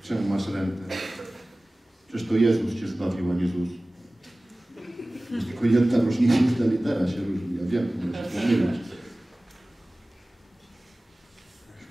Czemu masz rentę? Przecież to Jezus cię zbawił, a nie ZUS. Jest tylko jedna różnica, litera się różni. Ja wiem,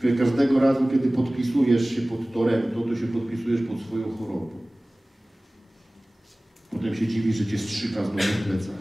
się Każdego razu, kiedy podpisujesz się pod to rento, to się podpisujesz pod swoją chorobą. Potem się dziwisz, że cię strzyka z w plecach.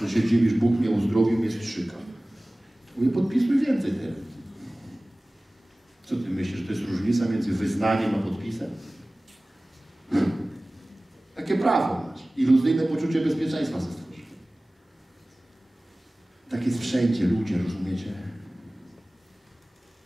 To się dziwisz, Bóg mnie uzdrowił, mnie strzyka. Mówię, podpisuj więcej teraz. Co ty myślisz, że to jest różnica między wyznaniem a podpisem? Takie prawo masz. Iluzyjne poczucie bezpieczeństwa ze stworzy. Tak jest wszędzie, ludzie, rozumiecie?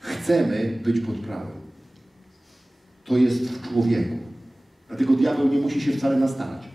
Chcemy być pod prawem. To jest w człowieku. Dlatego diabeł nie musi się wcale nastarać.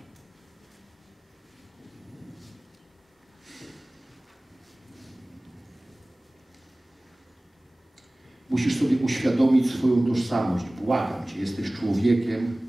Musisz sobie uświadomić swoją tożsamość. Błagam Cię, jesteś człowiekiem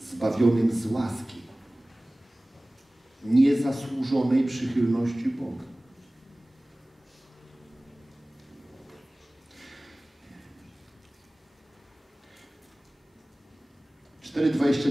zbawionym z łaski, niezasłużonej przychylności Boga.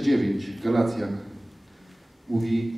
Dziewięć Galacjan mówi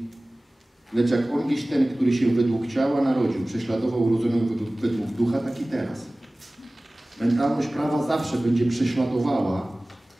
Lecz jak on gdzieś ten, który się według ciała narodził, prześladował urodzoną według, ducha, tak i teraz. Mentalność prawa zawsze będzie prześladowała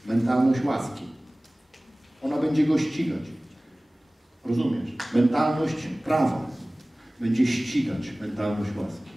mentalność łaski. Ona będzie go ścigać. Rozumiesz? Mentalność prawa będzie ścigać mentalność łaski.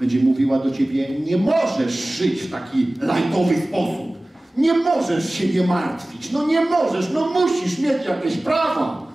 Będzie mówiła do ciebie, nie możesz żyć w taki lajtowy sposób. Nie możesz się nie martwić. No nie możesz, no musisz mieć jakieś prawa.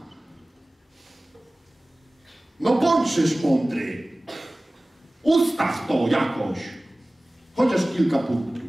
No bądźesz mądry. Ustaw to jakoś. Chociaż kilka punktów.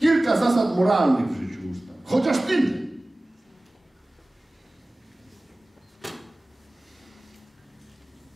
Kilka zasad moralnych w życiu ustaw. Chociaż tyle.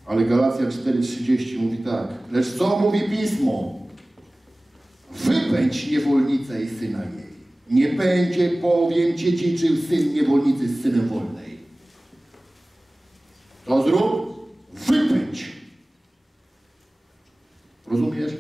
Ale Galacja 4,30 mówi tak. Lecz co mówi Pismo? Wypędź niewolnicę i syna jej. Nie będzie bowiem dziedziczył syn niewolnicy z synem wolnej. To zrób, wypędź. Rozumiesz?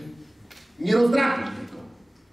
Tego.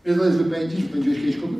Wiesz, co jest wypędzić? Wypędziłeś kiedyś kogoś?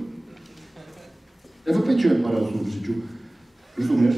Ja wypędziłem parę osób w życiu. Rozumiesz?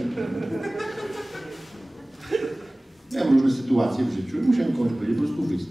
Miałem różne sytuacje. w życiu i musiałem komuś powiedzieć, po prostu wyjść.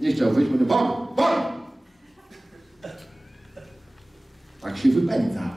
Nie chciał wyjść, mówię, bor, bor! Tak się wypędza.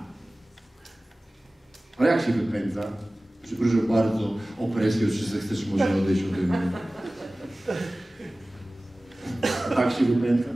Ale jak się wypędza? Przepraszam bardzo, opresję, czy zechcesz może odejść ode mnie. Tak się wypędza?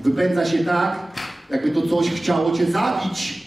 Wypędza się tak, jakby to coś chciało cię zabić.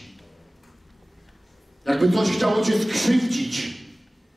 Jakby coś chciało cię skrzywdzić.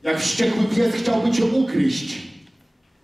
Jak wściekły pies chciałby cię ukryć.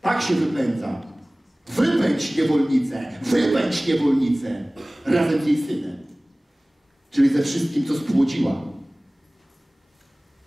Tak się wypędza. Wypędź niewolnicę, wypędź niewolnicę razem z jej synem. Czyli ze wszystkim, co spłodziła.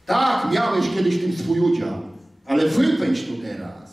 Tak, miałeś kiedyś tym swój udział, ale wypędź to teraz.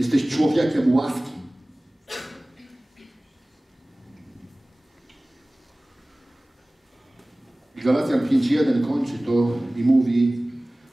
Jesteś człowiekiem łaski. Galacjan 5.1 kończy to i mówi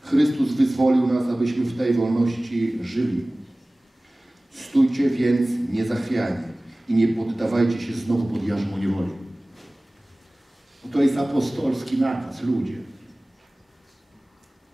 Chrystus wyzwolił nas, abyśmy w tej wolności żyli. Stójcie więc niezachwianie i nie poddawajcie się znowu pod jarzmo niewoli. No to jest apostolski nakaz, ludzie.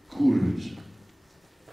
Kurczę.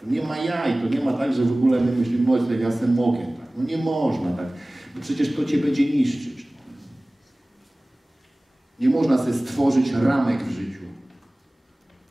Nie ma jaj, to nie ma tak, że w ogóle my myślimy, o ja se mogę. Tak. No nie można tak, bo przecież to cię będzie niszczyć. Nie można sobie stworzyć ramek w życiu.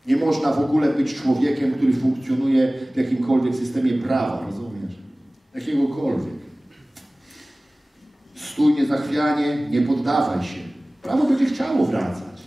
Nie można w ogóle być człowiekiem, który funkcjonuje w jakimkolwiek systemie prawa, rozumiesz? Jakiegokolwiek. Stój niezachwianie, nie poddawaj się. Prawo będzie chciało wracać.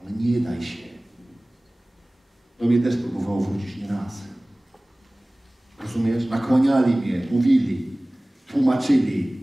Ale nie daj się. Do mnie też próbowało wrócić nieraz. Rozumiesz? Nakłaniali mnie, mówili, tłumaczyli.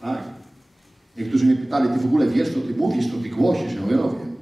Tak? Niektórzy mnie pytali, ty w ogóle wiesz, co ty mówisz, co ty głosisz? Ja mówię, no wiem.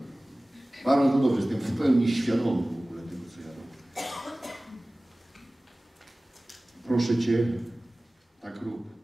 Bardzo dobrze, jestem w pełni świadomy w ogóle tego, co ja robię. Proszę Cię, tak rób.